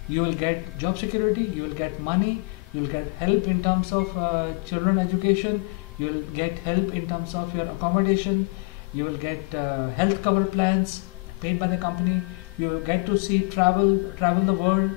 you will get job security you will get money you will get help in terms of uh, children education you will get help in terms of your accommodation. You will get uh, health cover plans paid by the company. You will get to see travel travel the world.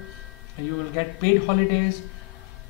You will get paid holidays.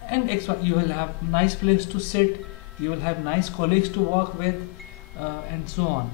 And you will have nice place to sit. You will have nice colleagues to work with uh, and so on.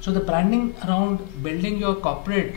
So the branding around building your corporate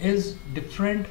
is different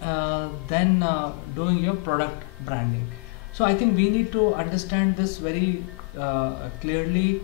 uh, than uh, doing your product branding so i think we need to understand this very uh, clearly.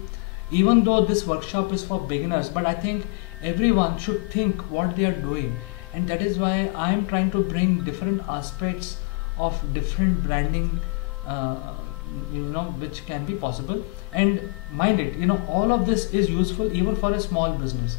Even though this workshop is for beginners but i think everyone should think what they are doing. And that is why i am trying to bring different aspects of different branding uh, you know which can be possible. And mind it you know all of this is useful even for a small business.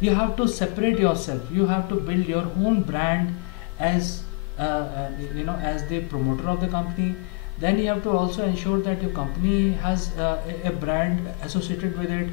You have to separate yourself. You have to build your own brand as you know as the promoter of the company then you have to also ensure that your company has uh, a brand associated with it.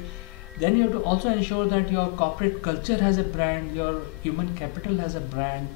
Then you have to also ensure that your corporate culture has a brand your human capital has a brand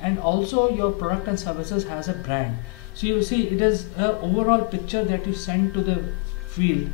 and also your product and services has a brand. So you see it is an overall picture that you send to the field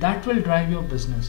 that will drive your business.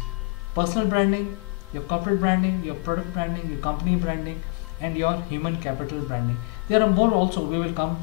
Personal branding your corporate branding your product branding your company branding and your human capital branding there are more also we will come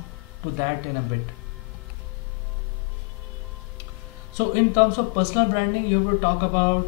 to that in a bit. So in terms of personal branding you to talk about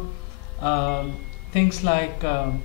um, things like um,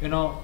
you know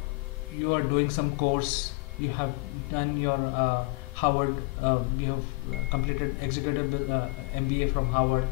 you are doing some course you have done your uh, Harvard uh, you have completed executive uh, MBA from Howard.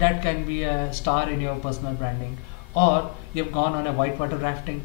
that can be a star in your personal branding. Or you have gone on a whitewater rafting.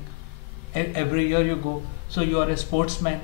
Every year you go. So you are a sportsman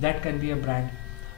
that can be a brand.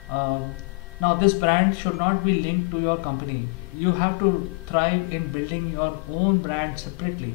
Um, now this brand should not be linked to your company. You have to thrive in building your own brand separately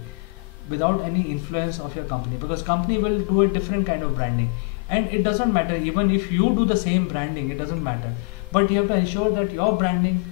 without any influence of your company because company will do a different kind of branding. And it doesn't matter. Even if you do the same branding it doesn't matter. But you have to ensure that your branding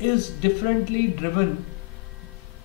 is differently driven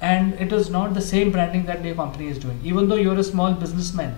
and it is not the same branding that your company is doing. Even though you're a small businessman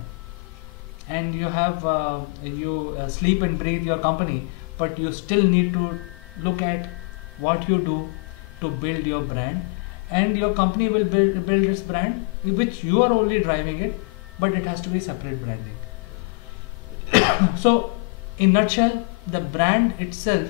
and you have uh, you uh, sleep and breathe your company but you still need to look at what you do to build your brand. And your company will build, build its brand which you are only driving it but it has to be separate branding. So in nutshell the brand itself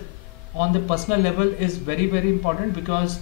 on the personal level is very very important because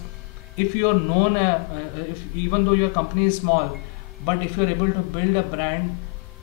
if you are known uh, uh, if even though your company is small but if you are able to build a brand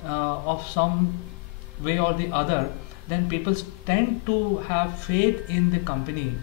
of some way or the other then people tend to have faith in the company.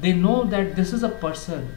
They know that this is a person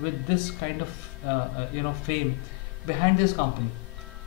with this kind of uh, uh, you know fame behind this company.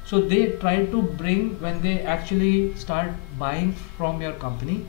So they try to bring when they actually start buying from your company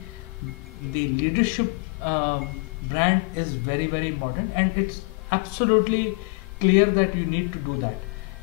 the leadership uh, brand is very very important and it's absolutely clear that you need to do that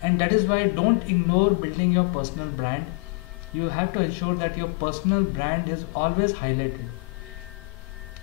and that is why don't ignore building your personal brand. You have to ensure that your personal brand is always highlighted.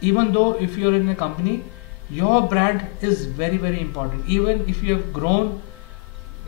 Even though if you're in a company your brand is very very important. Even if you have grown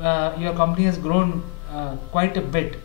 uh, your company has grown uh, quite a bit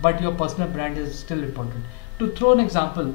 but your personal brand is still important. To throw an example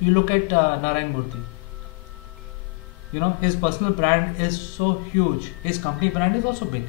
you look at uh, Narayan Murthy you know his personal brand is so huge. His company brand is also big.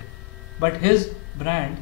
But his brand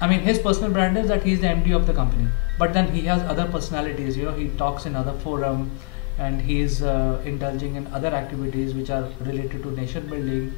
I mean his personal brand is that he's the MD of the company. But then he has other personalities. You know he talks in other forum and he is uh, indulging in other activities which are related to nation building.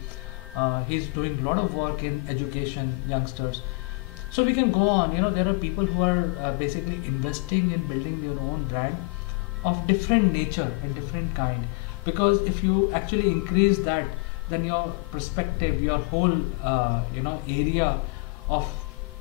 Uh, he's doing a lot of work in education youngsters. So we can go on. You know there are people who are uh, basically investing in building their own brand of different nature and different kind because if you actually increase that then your perspective your whole uh, you know area of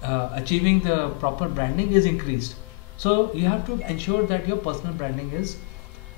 uh, achieving the proper branding is increased. So you have to ensure that your personal branding is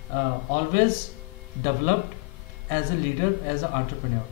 uh, always developed as a leader as an entrepreneur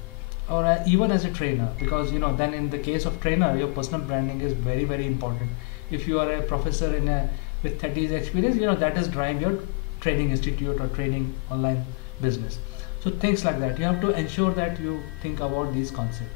or uh, even as a trainer. Because you know then in the case of trainer your personal branding is very very important. If you are a professor in a with 30 years experience you know that is driving your training institute or training online business. So things like that. You have to ensure that you think about these concepts.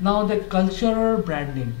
Now the cultural branding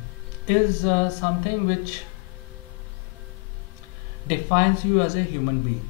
is uh, something which defines you as a human being.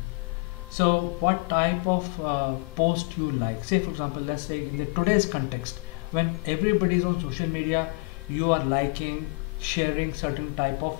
So what type of uh, post you like. Say for example let's say in the today's context when everybody is on social media you are liking sharing certain type of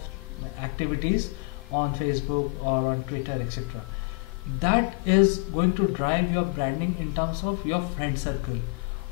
activities on facebook or on twitter etc that is going to drive your branding in terms of your friend circle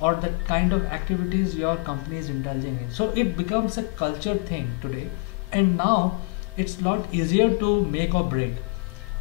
or the kind of activities your company is indulging in. So it becomes a culture thing today and now it's lot easier to make or break.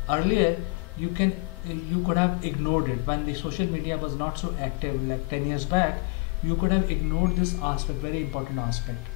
Earlier you can you could have ignored it. When the social media was not so active like 10 years back you could have ignored this aspect very important aspect.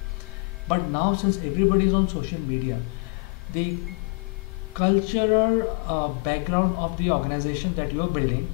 But now since everybody is on social media the cultural uh, background of the organization that you're building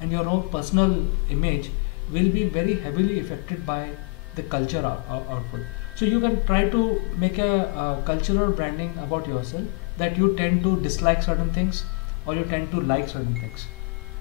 and your own personal image will be very heavily affected by the culture out- out- output. So you can try to make a, cultural branding about yourself that you tend to dislike certain things or you tend to like certain things.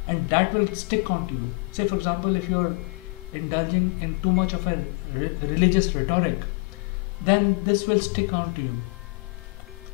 And that will stick onto you. Say for example if you're indulging in too much of a re- religious rhetoric then this will stick onto you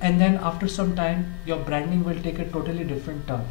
and then after some time your branding will take a totally different turn.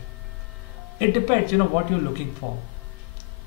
It depends you know what you're looking for.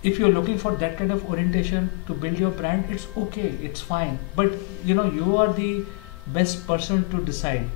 If you're looking for that kind of orientation to build your brand it's okay it's fine. But you know you are the best person to decide.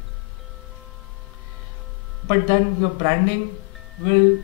But then your branding will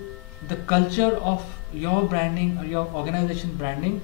the culture of your branding or your organization branding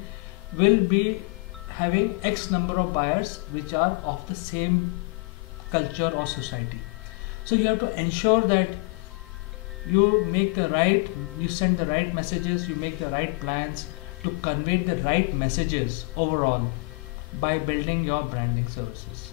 will be having x number of buyers which are of the same culture or society. So you have to ensure that you make the right you send the right messages you make the right plans to convey the right messages overall by building your branding services.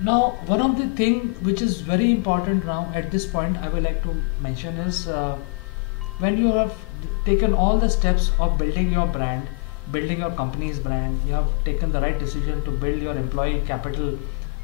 Now one of the thing which is very important now at this point i would like to mention is uh, when you have taken all the steps of building your brand building your company's brand. You have taken the right decision to build your employee capital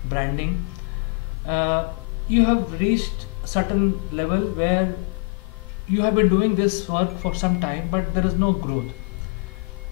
branding. Uh, you have reached certain level where you have been doing this work for some time but there is no growth.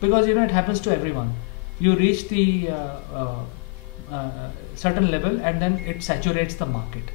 Because you know it happens to everyone. You reach the uh, uh, uh, certain level and then it saturates the market.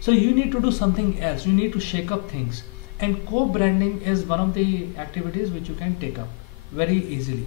So you need to do something else. You need to shake up things. And co-branding is one of the activities which you can take up very easily.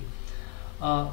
Uh,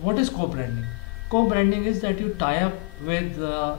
what is co-branding? Co-branding is that you tie up with uh,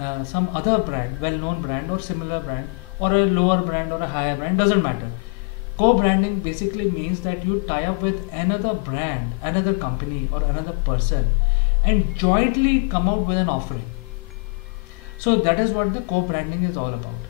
uh, some other brand well-known brand or similar brand or a lower brand or a higher brand doesn't matter. Co-branding basically means that you tie up with another brand another company or another person and jointly come out with an offering. So that is what the co-branding is all about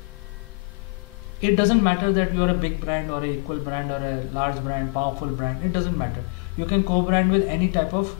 it doesn't matter that you are a big brand or a equal brand or a large brand powerful brand it doesn't matter. You can co-brand with any type of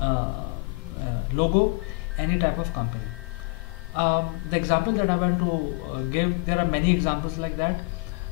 uh, uh, logo any type of company. Um, the example that i want to uh, give there are many examples like that.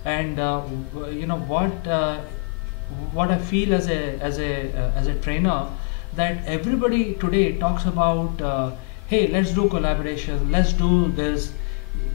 And uh, you know what uh, what i feel as a as a uh, as a trainer that everybody today talks about hey let's do collaboration let's do this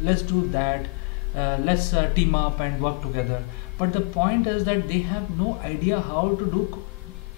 let's do that let's uh, team up and work together. But the point is that they have no idea how to do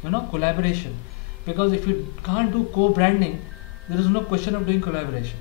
you know collaboration. Because if you can't do co-branding there is no question of doing collaboration.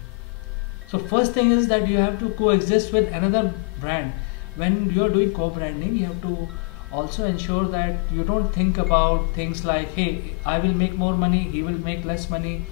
So first thing is that you have to coexist with another brand. When you are doing co-branding you have to also ensure that you don't think about things like hey i will make more money he will make less money.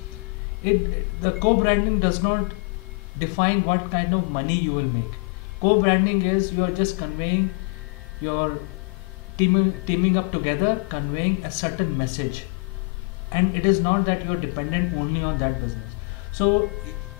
It the co-branding does not define what kind of money you will make co-branding is you are just conveying your teaming, teaming up together conveying a certain message. And it is not that you are dependent only on that business. So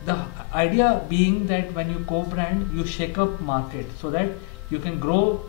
the idea being that when you co-brand you shake up market so that you can grow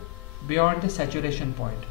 beyond the saturation point.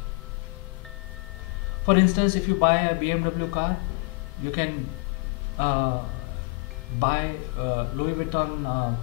For instance if you buy a bmw car you can uh, buy uh, louis vuitton uh,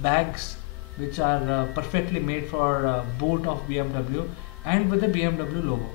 bags which are uh, perfectly made for uh, boot of bmw and with the bmw logo.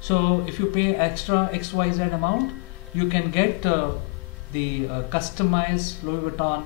So if you pay extra xyz amount you can get uh, the uh, customized louis vuitton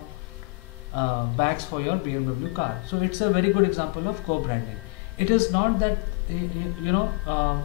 uh, bags for your bmw car. So it's a very good example of co-branding. It is not that you know um,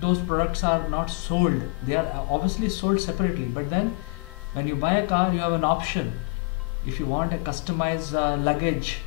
those products are not sold. They are obviously sold separately but then when you buy a car you have an option. If you want a customized uh, luggage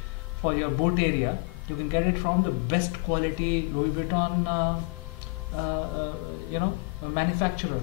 for your boat area you can get it from the best quality louis vuitton uh, uh, uh, you know manufacturer.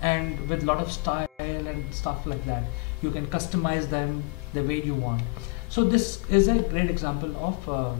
And with lot of style and stuff like that you can customize them the way you want. So this is a great example of uh,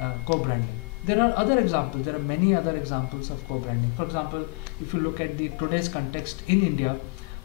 uh, co-branding. There are other examples there are many other examples of co-branding. For example if you look at the today's context in india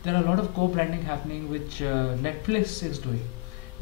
there are a lot of co-branding happening which netflix is doing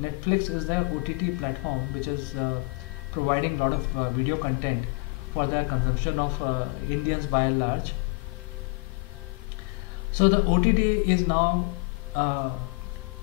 netflix is the ott platform which is uh, providing a lot of uh, video content for the consumption of uh, indians by and large So the OTT is now uh,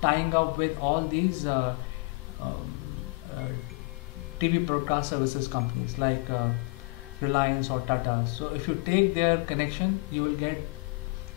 tying up with all these uh, um, uh, TV broadcast services companies like Reliance or Tata. So if you take their connection, you will get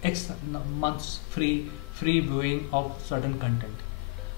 X months free free viewing of certain content.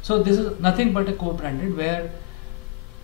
So this is nothing but a co-branded where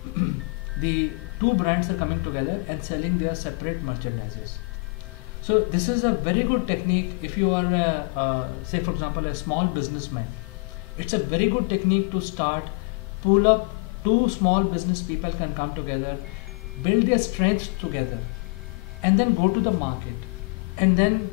the two brands are coming together and selling their separate merchandises. So this is a very good technique if you are a, uh, say for example a small businessman. It's a very good technique to start pull up two small business people can come together build their strengths together and then go to the market and then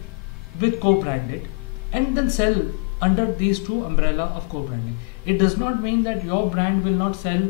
with co-branded and then sell under these two umbrella of co-branding it does not mean that your brand will not sell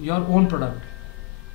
your own product.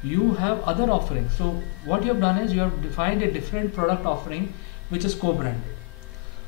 You have other offerings. So what you have done is you have defined a different product offering which is co-branded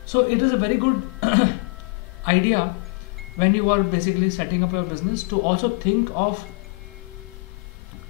so it is a very good idea when you are basically setting up your business to also think of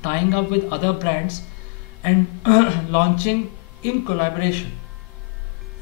tying up with other brands and launching in collaboration.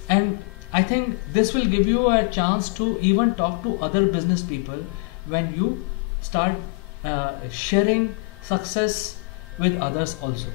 And i think this will give you a chance to even talk to other business people when you start uh, sharing success with others also.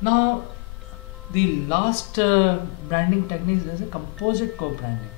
Now the last uh, branding technique is a composite co-branding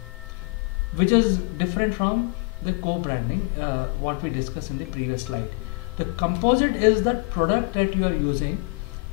which is different from the co-branding uh, what we discussed in the previous slide. The composite is that product that you are using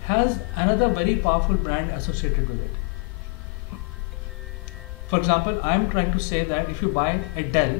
has another very powerful brand associated with it. For example i am trying to say that if you buy a dell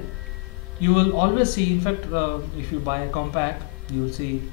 you will always see in fact uh, if you buy a Compaq you will see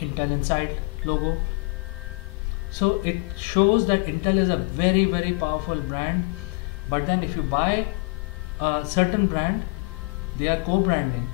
intel inside logo. So it shows that intel is a very very powerful brand but then if you buy a certain brand they are co-branding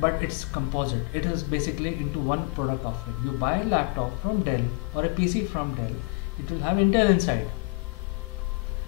but it's composite. It is basically into one product offering you buy a laptop from dell or a pc from dell it will have intel inside.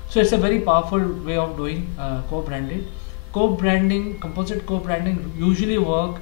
So it's a very powerful way of doing uh, co-branding. co-branding composite co-branding usually work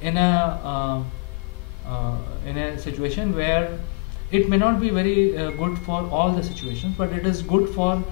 in a uh, uh, in a situation where it may not be very uh, good for all the situations but it is good for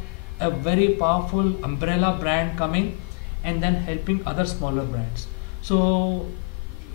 a very powerful umbrella brand coming and then helping other smaller brands so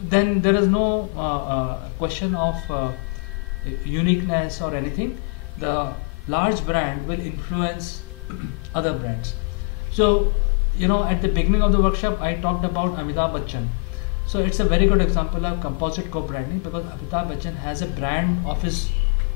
then there is no uh, uh, question of uh, uniqueness or anything. The large brand will influence other brands. So you know at the beginning of the workshop i talked about amitabh bachchan. So it's a very good example of composite co-branding because amitabh bachchan has a brand of his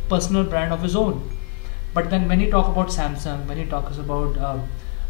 personal brand of his own. But then when he talks about Samsung, when he talks about uh,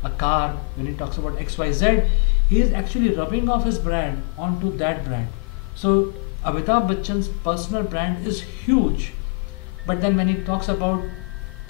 a car, when he talks about XYZ, he is actually rubbing off his brand onto that brand. So Amitabh Bachchan's personal brand is huge. But then when he talks about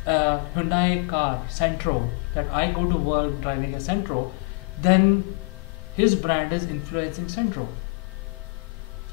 uh, Hyundai car, Santro, that I go to work driving a Santro, then his brand is influencing Santro.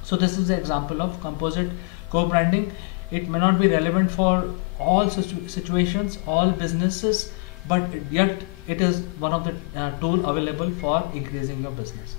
So this is the example of composite co-branding it may not be relevant for all situ situations all businesses but yet it is one of the uh, tool available for increasing your business.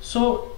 So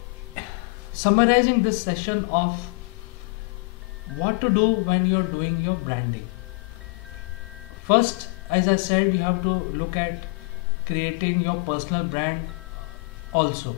summarizing this session of what to do when you're doing your branding. First as i said you have to look at creating your personal brand also.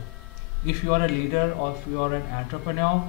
If you are a leader or if you are an entrepreneur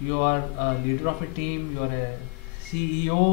you are a leader of a team you are a ceo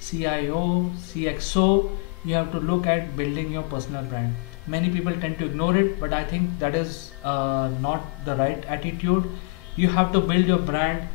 cio cxo you have to look at building your personal brand. Many people tend to ignore it but i think that is uh, not the right attitude. You have to build your brand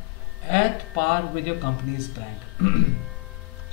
at par with your company's brand.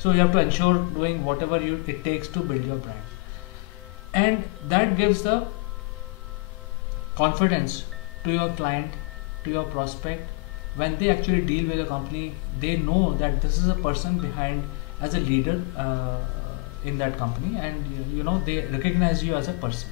So you have to ensure doing whatever you it takes to build your brand. And that gives the confidence to your client to your prospect. When they actually deal with a company they know that this is a person behind as a leader uh, in that company and you know they recognize you as a person.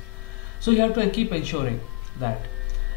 So you have to keep ensuring that.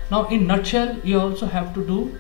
Now in nutshell you also have to do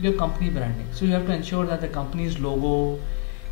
your company branding. So you have to ensure that the company's logo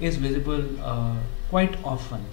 is visible uh, quite often.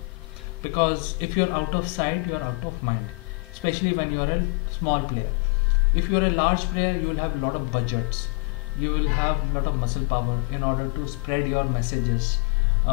Because if you're out of sight you're out of mind especially when you're a small player. If you're a large player you will have a lot of budgets. You will have a lot of muscle power in order to spread your messages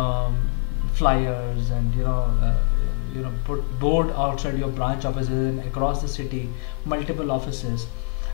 um, flyers and you know uh, you know put board outside your branch offices and across the city multiple offices.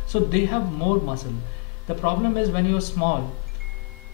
So they have more muscle. The problem is when you're small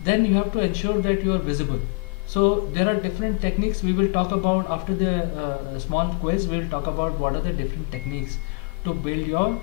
then you have to ensure that you are visible. So there are different techniques we will talk about after the uh, small quiz. We will talk about what are the different techniques to build your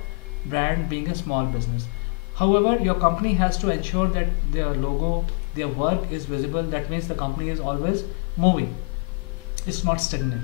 brand being a small business. However your company has to ensure that their logo their work is visible that means the company is always moving. It's not stagnant.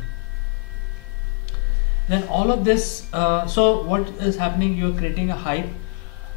Then all of this uh, so what is happening? You're creating a hype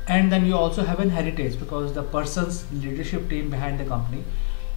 and then you also have an heritage because the person's leadership team behind the company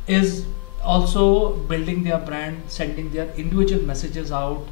is also building their brand sending their individual messages out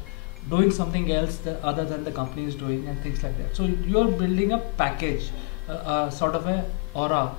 doing something else other than the company is doing and things like that. So you're building a package uh, uh, sort of a aura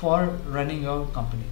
for running your company.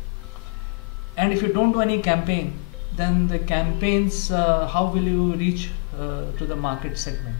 And if you don't do any campaign then the campaigns uh, how will you reach uh, to the market segment?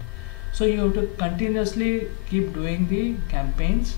So you have to continuously keep doing the campaigns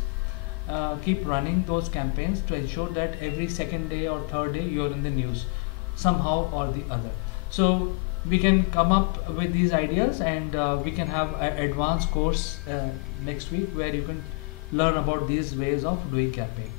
uh, keep running those campaigns to ensure that every second day or third day you're in the news somehow or the other. So we can come up with these ideas and uh, we can have an advanced course uh, next week where you can learn about these ways of doing campaign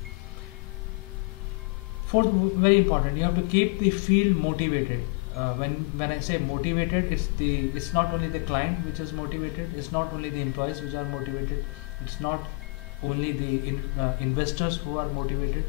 fourth very important you have to keep the field motivated uh, when when I say motivated, it's the it's not only the client which is motivated, it's not only the employees which are motivated, it's not only the in, uh, investors who are motivated.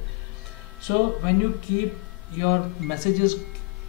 So when you keep your messages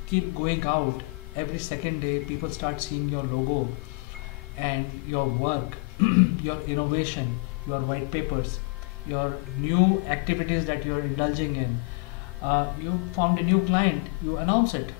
keep going out every second day, people start seeing your logo and your work, your innovation, your white papers, your new activities that you're indulging in. Uh, you found a new client, you announce it.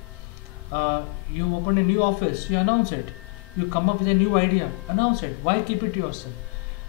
Uh, you open a new office. You announce it. You come up with a new idea. Announce it. Why keep it to yourself?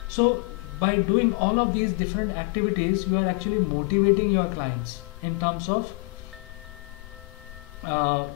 So by doing all of these different activities you are actually motivating your clients in terms of uh,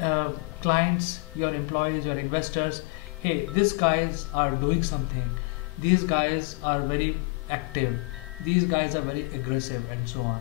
uh, clients your employees your investors. Hey these guys are doing something. These guys are very active. These guys are very aggressive and so on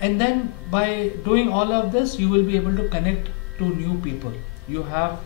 and then by doing all of this you will be able to connect to new people. You have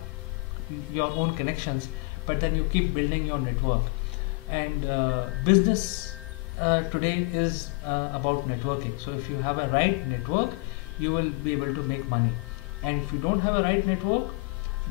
your own connections but then you keep building your network. And uh, business uh, today is uh, about networking. So if you have a right network you will be able to make money. And if you don't have a right network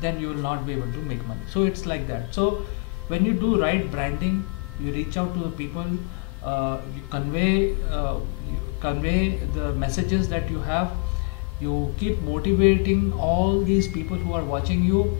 then you will not be able to make money. So it's like that. So when you do right branding you reach out to the people uh, you convey uh, you convey the messages that you have. You keep motivating all these people who are watching you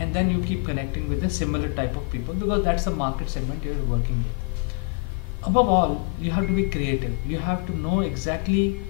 and then you keep connecting with a similar type of people because that's the market segment you're working with. Above all you have to be creative. You have to know exactly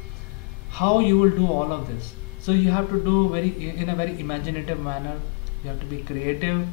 how you will do all of this. So you have to do very in a very imaginative manner. You have to be creative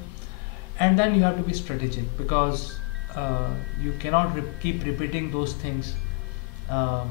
and then you have to be strategic because uh, you cannot re keep repeating those things um,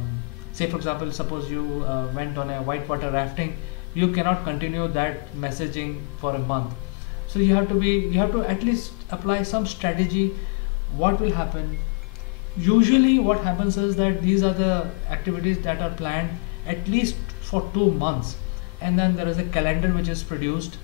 say for example suppose you uh, went on a whitewater rafting you cannot continue that messaging for a month. So you have to be you have to at least apply some strategy. What will happen? Usually what happens is that these are the activities that are planned at least for two months. And then there is a calendar which is produced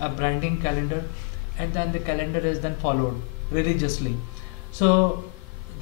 a branding calendar. And then the calendar is then followed religiously. So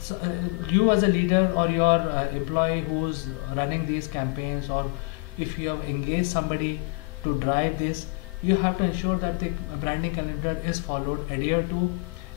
so, uh, you as a leader or your uh, employee who's running these campaigns or if you have engaged somebody to drive this you have to ensure that the branding calendar is followed adhered to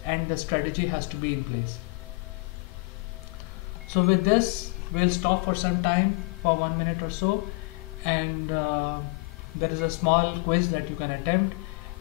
and the strategy has to be in place. So with this we'll stop for some time for one minute or so and uh, there is a small quiz that you can attempt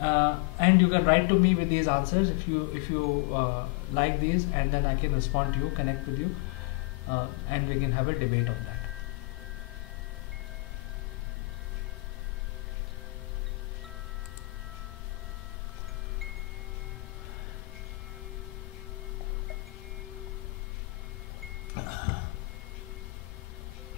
uh, and you can write to me with these answers if you if you uh, like these and then I can respond to you connect with you uh, and we can have a debate on that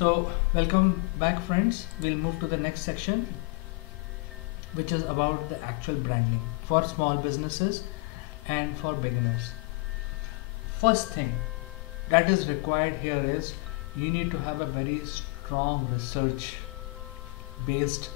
So welcome back friends. We'll move to the next section which is about the actual branding for small businesses and for beginners. First thing that is required here is you need to have a very strong research based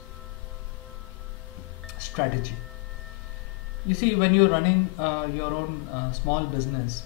strategy. You see when you're running uh, your own uh, small business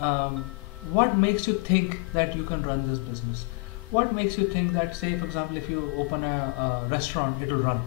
um, what makes you think that you can run this business? What makes you think that say for example if you open a, a restaurant it will run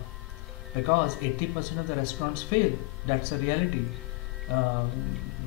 because 80% of the restaurants fail. That's a reality. Um,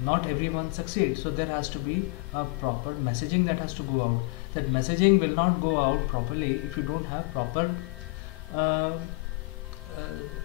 not everyone succeeds. So there has to be a proper messaging that has to go out. That messaging will not go out properly if you don't have proper uh, uh,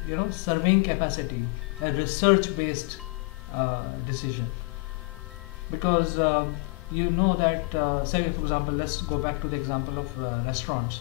you know surveying capacity a research based uh, decision. Because um, you know that uh, say for example let's go back to the example of uh, restaurants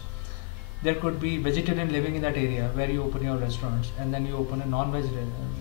there could be vegetarian living in that area where you open your restaurants and then you open a non-vegetarian um,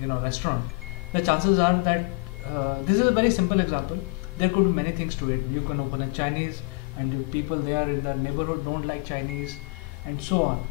you know restaurant. The chances are that uh, this is a very simple example. There could be many things to it. You can open a chinese and the people there in the neighborhood don't like chinese and so on.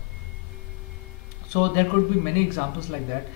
So there could be many examples like that.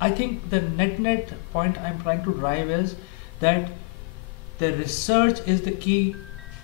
I think the net net point i'm trying to drive is that the research is the key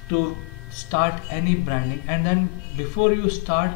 to start any branding and then before you start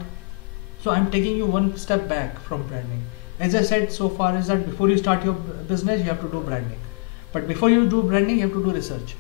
so i'm taking you one step back from branding. As i said so far is that before you start your business you have to do branding. But before you do branding you have to do research.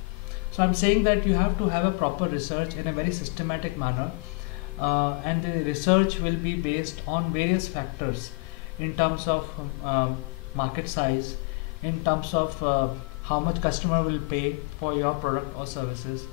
So i'm saying that you have to have a proper research in a very systematic manner uh, and the research will be based on various factors in terms of um, market size in terms of uh, how much customer will pay for your product or services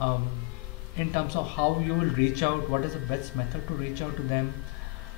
um, in terms of how you will reach out what is the best method to reach out to them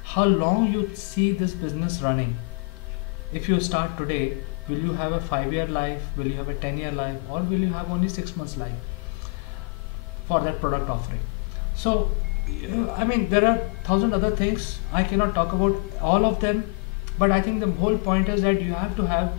how long you see this business running. If you start today will you have a five year life will you have a 10 year life or will you have only six months life for that product offering? So uh, i mean there are thousand other things. I cannot talk about all of them but i think the whole point is that you have to have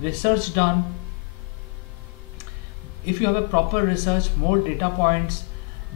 research done. If you have a proper research more data points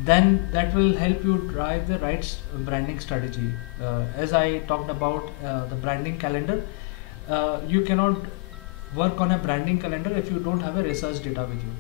then that will help you drive the right branding strategy. Uh, as i talked about uh, the branding calendar uh, you cannot work on a branding calendar if you don't have a research data with you.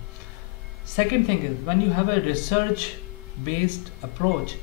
Second thing is when you have a research based approach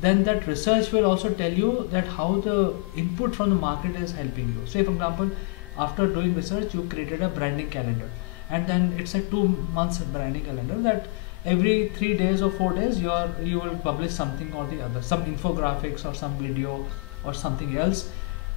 then that research will also tell you that how the input from the market is helping you. Say for example after doing research you created a branding calendar and then it's a two months branding calendar that every three days or four days you are you will publish something or the other some infographics or some video or something else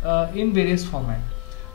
uh, in various format.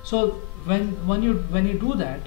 So when when you when you do that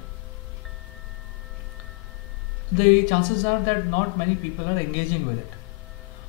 the chances are that not many people are engaging with it.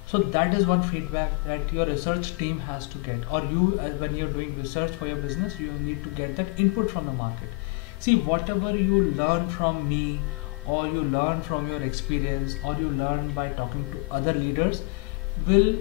So that is one feedback that your research team has to get or you uh, when you're doing research for your business you need to get that input from the market. See whatever you learn from me or you learn from your experience or you learn by talking to other leaders will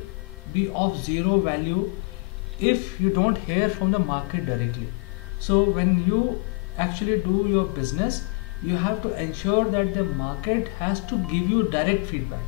be of zero value if you don't hear from the market directly. So when you actually do your business you have to ensure that the market has to give you direct feedback.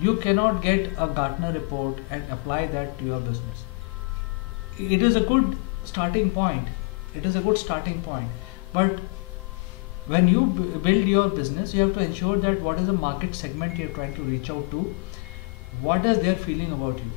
You cannot get a gartner report and apply that to your business. It is a good starting point. It is a good starting point. But when you build your business you have to ensure that what is the market segment you're trying to reach out to what is their feeling about you?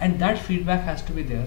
And that feedback has to be there.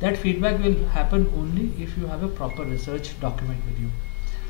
That feedback will happen only if you have a proper research document with you.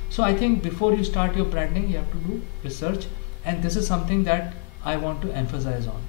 So i think before you start your branding you have to do research and this is something that i want to emphasize on.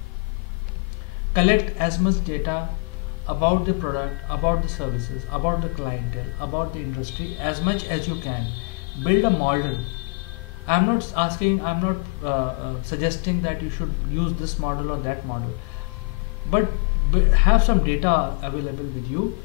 Collect as much data about the product about the services about the clientele about the industry as much as you can build a model. I'm not asking i'm not uh, uh, suggesting that you should use this model or that model. But have some data available with you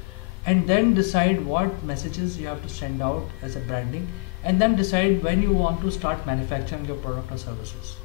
and then decide what messages you have to send out as a branding and then decide when you want to start manufacturing your product or services.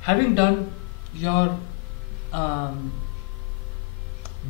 Having done your um,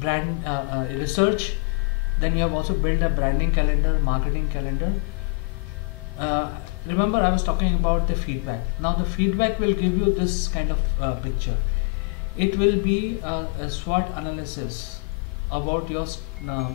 brand uh, uh, research then you have also built a branding calendar marketing calendar. Uh, remember I was talking about the feedback. Now the feedback will give you this kind of uh, picture. It will be a, a SWOT analysis about your uh,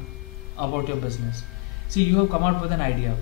about your business. See you have come out with an idea.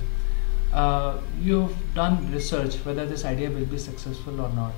Uh, you've done research whether this idea will be successful or not.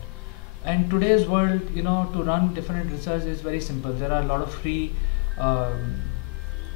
And today's world you know to run different research is very simple. There are a lot of free um,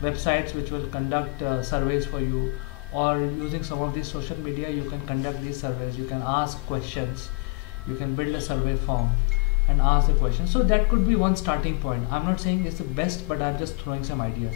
websites which will conduct uh, surveys for you. Or using some of these social media you can conduct these surveys. You can ask questions. You can build a survey form and ask the question so that could be one starting point. I'm not saying it's the best but i'm just throwing some ideas.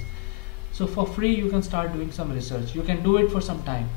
So for free you can start doing some research. You can do it for some time.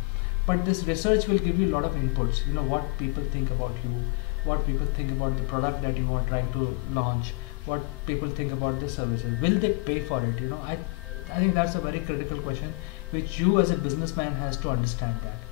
But this research will give you a lot of inputs. You know what people think about you what people think about the product that you are trying to launch what people think about the services. Will they pay for it? You know i i think that's a very critical question which you as a businessman has to understand that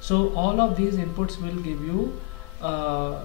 so all of these inputs will give you uh,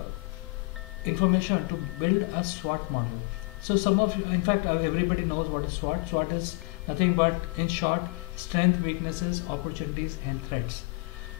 information to build a SWOT model. So some of you, in fact, uh, everybody knows what is SWOT. SWOT is nothing but, in short, strength, weaknesses, opportunities, and threats.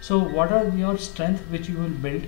So what are your strengths which you will build,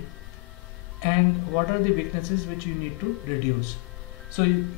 and what are the weaknesses which you need to reduce? So you,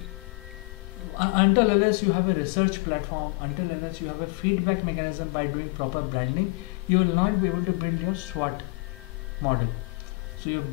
until unless you have a research platform, until unless you have a feedback mechanism by doing proper branding, you will not be able to build your SWOT model. So you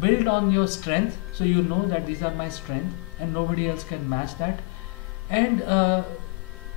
build on your strength so you know that these are my strength and nobody else can match that. And uh,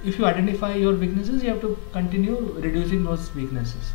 if you identify your weaknesses you have to continue reducing those weaknesses.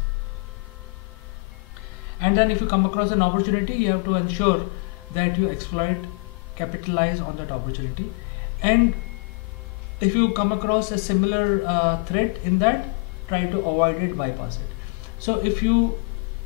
And then if you come across an opportunity you have to ensure that you exploit capitalize on that opportunity and if you come across a similar uh, threat in that try to avoid it bypass it. So if you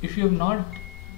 if you have not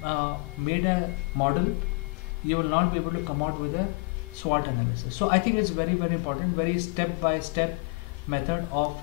uh, made a model you will not be able to come out with a SWOT analysis. So I think it's very very important very step by step method of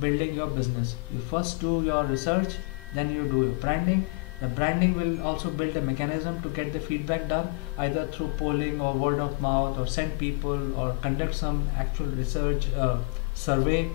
building your business. You first do your research then you do your branding the branding will also build a mechanism to get the feedback done either through polling or word of mouth or send people or conduct some actual research uh, survey.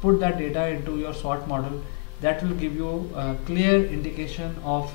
Put that data into your SWOT model. That will give you a clear indication of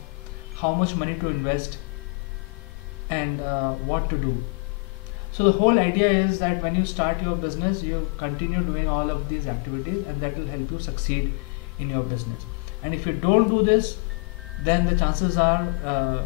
how much money to invest and uh, what to do. So the whole idea is that when you start your business you continue doing all of these activities and that will help you succeed in your business. And if you don't do this then the chances are uh,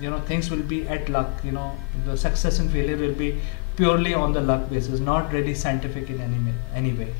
you know things will be at luck you know the success and failure will be purely on the luck basis not really scientific in any, any way.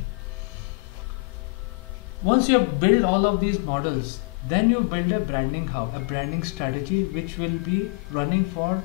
Once you have built all of these models then you build a branding hub a branding strategy which will be running for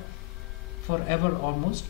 forever almost.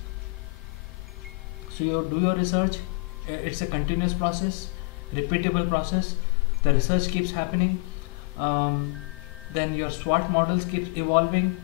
So you do your research it's a continuous process repeatable process. The research keeps happening. Um, then your SWOT models keep evolving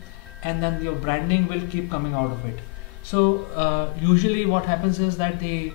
and then your branding will keep coming out of it. So uh, usually what happens is that the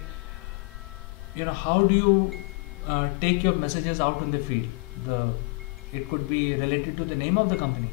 you know how do you uh, take your messages out in the field the it could be related to the name of the company.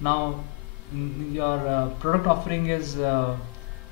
Now your uh, product offering is uh,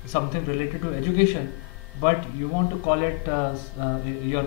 something related to education but you want to call it uh, uh your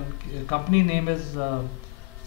company name is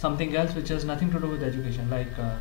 something else which has nothing to do with education like uh,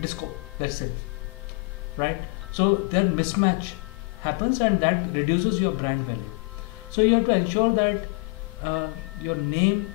disco that's it right? So their mismatch happens and that reduces your brand value. So you have to ensure that your name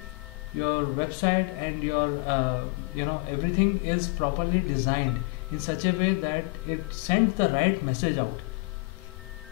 your website and your uh, you know everything is properly designed in such a way that it sends the right message out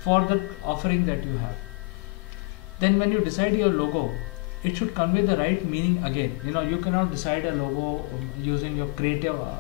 for the offering that you have. Then when you decide your logo it should convey the right meaning again. You know you cannot decide a logo using your creative uh, uh,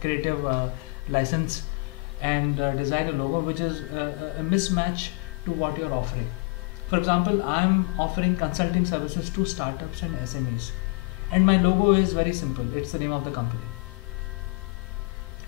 creative uh, license and uh, design a logo which is uh, a mismatch to what you're offering for example, I'm offering consulting services to startups and SMEs. And my logo is very simple. It's the name of the company.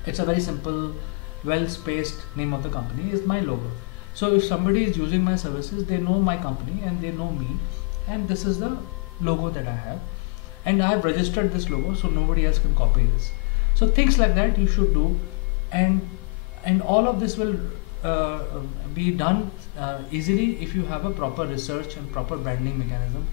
It's a very simple, well-spaced name of the company is my logo. So if somebody is using my services, they know my company and they know me. And this is the logo that I have. And I have registered this logo so nobody else can copy this. So things like that you should do. And and all of this will uh, be done uh, easily if you have a proper research and proper branding mechanism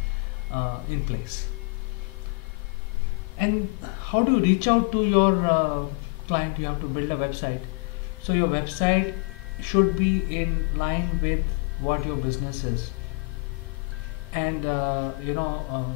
uh, in place. And how do you reach out to your client? You have to build a website. So your website should be in line with what your business is. And you know,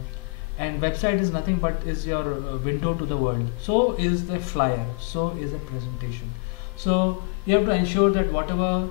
and website is nothing but is your window to the world. So is the flyer. So is a presentation. So you have to ensure that whatever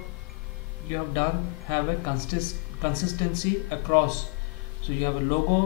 you have done have a consist consistency across. So you have a logo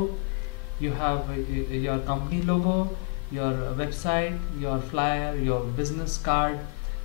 you have a, your company logo your website your flyer your business card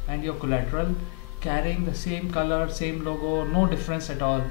and your collateral carrying the same color same logo no difference at all.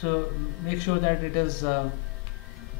So make sure that it is uh,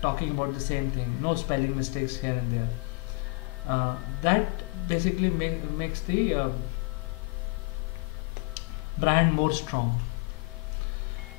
talking about the same thing. No spelling mistakes here and there. Uh, that basically make, makes the uh, brand more strong.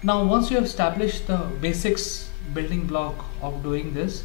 Now once you have established the basics building block of doing this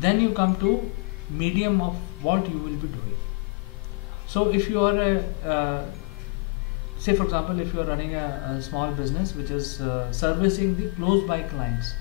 then you come to medium of what you will be doing. So if you are a uh, say for example if you are running a, a small business which is uh, servicing the close by clients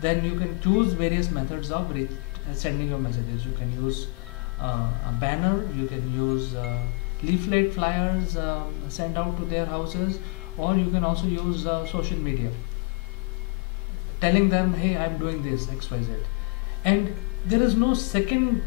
then you can choose various methods of uh, sending your messages. You can use uh, a banner you can use uh, leaflet flyers um, send out to their houses or you can also use uh, social media telling them hey i'm doing this xyz and there is no second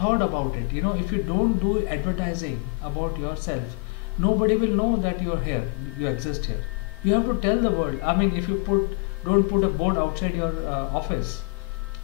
thought about it. You know if you don't do advertising about yourself nobody will know that you're here you exist here. You have to tell the world. I mean if you put don't put a board outside your uh, office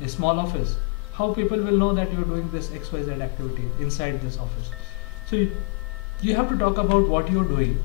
a small office how people will know that you're doing this xyz activity inside this office. So you, you have to talk about what you're doing.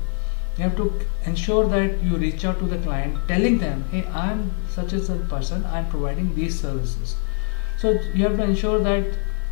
You have to ensure that you reach out to the client telling them hey i'm such and such person i'm providing these services. So you have to ensure that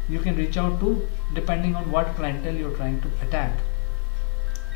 you can reach out to depending on what clientele you're trying to attack.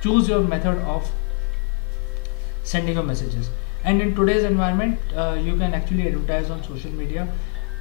Choose your method of sending your messages and in today's environment uh, you can actually advertise on social media.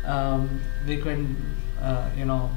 Um, we can uh, you know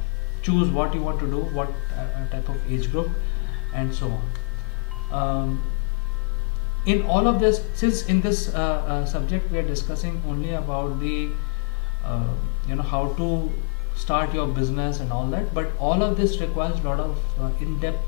choose what you want to do what uh, type of age group and so on. Um, in all of this since in this uh, uh, subject we are discussing only about the uh, you know how to start your business and all that but all of this requires a lot of in-depth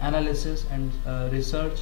analysis and research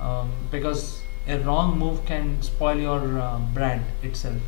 um, because a wrong move can spoil your uh, brand itself.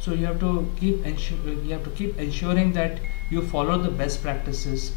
So you have to keep you have to keep ensuring that you follow the best practices.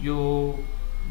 You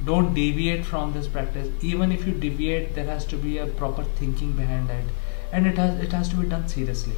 don't deviate from this practice. Even if you deviate there has to be a proper thinking behind it. And it has it has to be done seriously.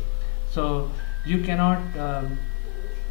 So you cannot um,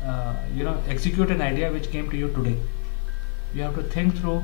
uh, you know execute an idea which came to you today. You have to think through.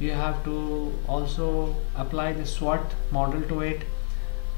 You have to also apply the SWOT model to it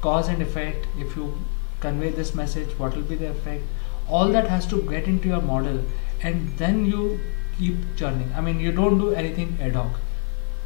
cause and effect. If you convey this message what will be the effect? All that has to get into your model and then you keep churning. I mean you don't do anything ad hoc.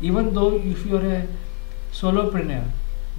Even though if you're a solopreneur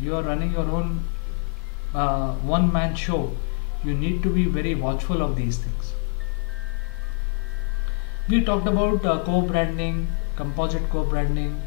you are running your own uh, one man show you need to be very watchful of these things. We talked about uh, co-branding composite co-branding.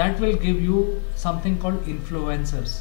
That will give you something called influencers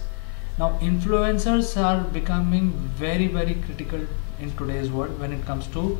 now influencers are becoming very very critical in today's world when it comes to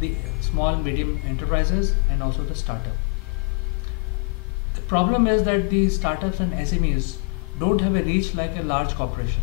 the small medium enterprises and also the startup. The problem is that the startups and SMEs don't have a reach like a large corporation.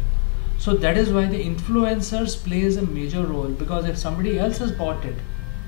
So that is why the influencers plays a major role because if somebody else has bought it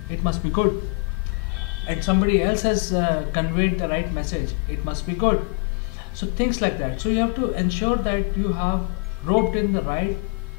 it must be good. And somebody else has uh, conveyed the right message it must be good so things like that. So you have to ensure that you have roped in the right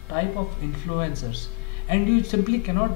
type of influencers. And you simply cannot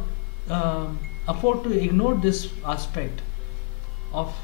um, afford to ignore this aspect of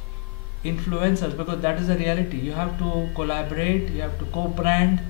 influencers because that is the reality. You have to collaborate you have to co-brand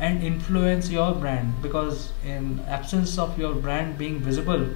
and influence your brand because in absence of your brand being visible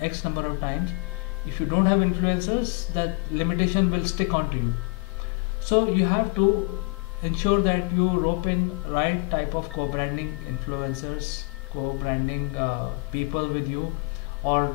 x number of times if you don't have influencers that limitation will stick onto you. So you have to ensure that you rope in right type of co-branding influencers co-branding uh, people with you or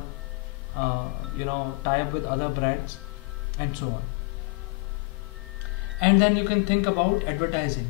uh, you know tie up with other brands and so on. And then you can think about advertising.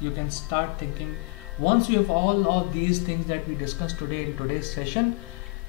You can start thinking once you have all of these things that we discussed today in today's session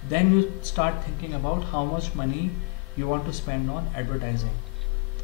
then you start thinking about how much money you want to spend on advertising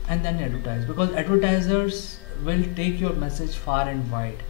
and then advertise because advertisers will take your message far and wide.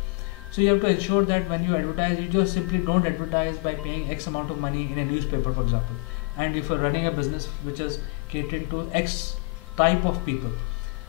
So you have to ensure that when you advertise you just simply don't advertise by paying x amount of money in a newspaper for example. And if you're running a business which is catering to x type of people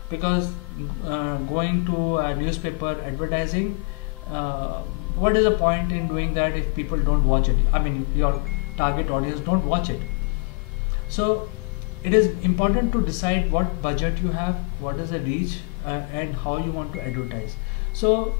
because uh, going to a newspaper advertising uh, what is the point in doing that if people don't watch it? I mean your target audience don't watch it. So it is important to decide what budget you have what is the reach uh, and how you want to advertise. So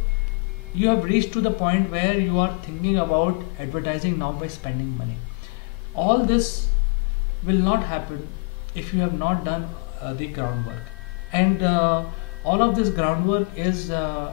you have reached to the point where you are thinking about advertising now by spending money. All this will not happen if you have not done uh, the groundwork. And uh, all of this groundwork is uh,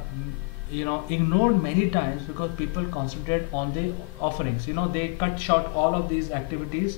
you know ignored many times because people concentrate on the offerings. You know they cut short all of these activities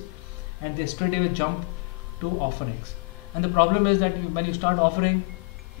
and they straight away jump to offerings. And the problem is that when you start offering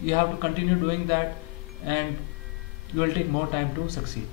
you have to continue doing that and you will take more time to succeed.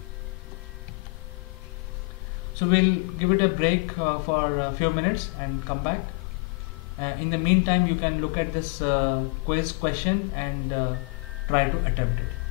So we'll give it a break uh, for a few minutes and come back. Uh, in the meantime you can look at this uh, quiz question and uh, try to attempt it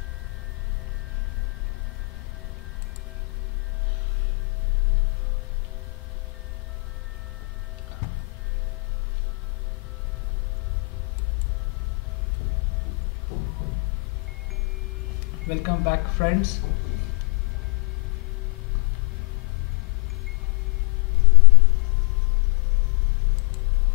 welcome back friends.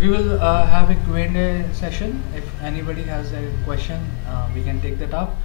We will uh, have a Q&A session. If anybody has a question uh, we can take that up.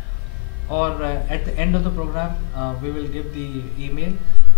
Or uh, at the end of the program uh, we will give the email.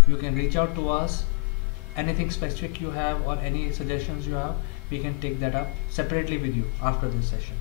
You can reach out to us. Anything specific you have or any suggestions you have we can take that up separately with you after this session.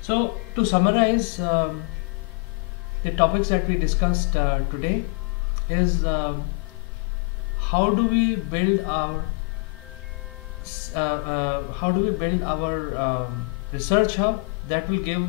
So to summarize um, the topics that we discussed uh, today is um, how do we build our uh, uh, how do we build our um, research hub that will give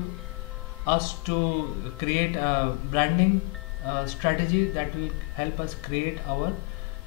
us to create a branding uh, strategy that will help us create our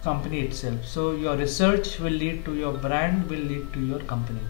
company itself. So your research will lead to your brand will lead to your company.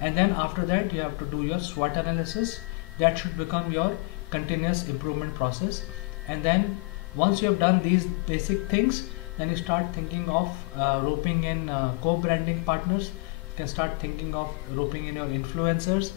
And then after that you have to do your SWOT analysis. That should become your continuous improvement process. And then once you have done these basic things then you start thinking of uh, roping in uh, co-branding partners. You can start thinking of roping in your influencers.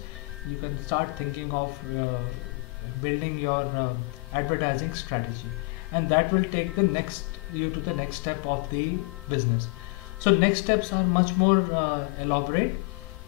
You can start thinking of uh, building your uh, advertising strategy and that will take the next you to the next step of the business. So next steps are much more uh, elaborate.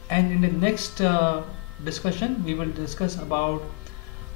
And in the next uh, discussion we will discuss about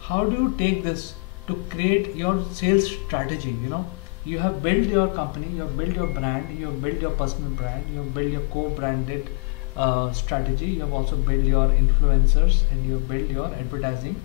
how do you take this to create your sales strategy you know? You have built your company you have built your brand you have built your personal brand you have built your co-branded uh, strategy you have also built your influencers and you have built your advertising.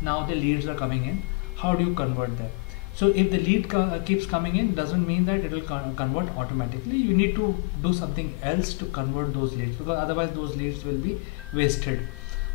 Now the leads are coming in. How do you convert that so if the lead co uh, keeps coming in, doesn't mean that it will con convert automatically. You need to do something else to convert those leads because otherwise those leads will be wasted.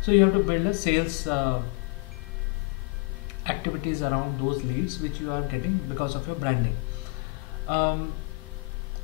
So you have to build a sales uh, activities around those leads which you are getting because of your branding. Um,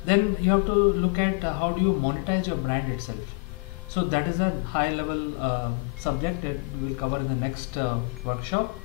then you have to look at uh, how do you monetize your brand itself. So that is a high level uh, subject that we will cover in the next uh, workshop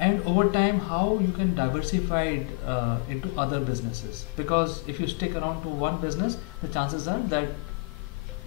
and over time how you can diversify it uh, into other businesses? Because if you stick around to one business the chances are that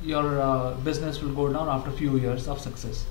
your uh, business will go down after a few years of success.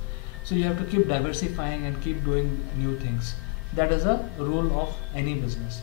So you have to keep diversifying and keep doing new things. That is a rule of any business.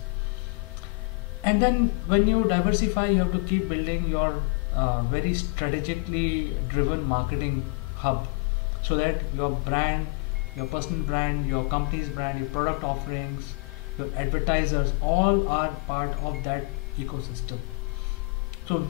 And then when you diversify you have to keep building your uh, very strategically driven marketing hub so that your brand your personal brand, your company's brand, your product offerings, your advertisers, all are part of that ecosystem. So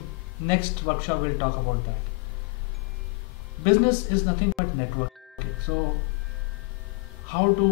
next workshop we'll talk about that. Business is nothing but networking. So how to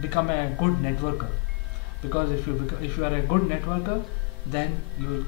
become a good networker? Because if you if you are a good networker, then you will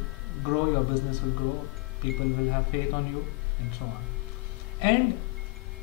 grow, your business will grow, people will have faith on you, and so on. And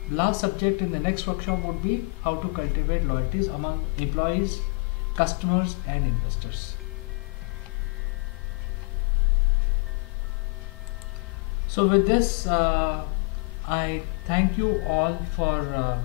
last subject in the next workshop would be how to cultivate loyalties among employees customers and investors so with this uh, I thank you all for uh,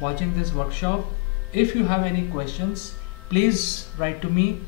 watching this workshop if you have any questions please write to me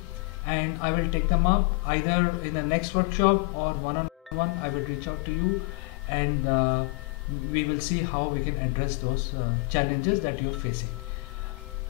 and I will take them up either in the next workshop or one on one. I will reach out to you and uh, we will see how we can address those uh, challenges that you're facing.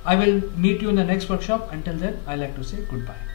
I will meet you in the next workshop. Until then, I like to say goodbye.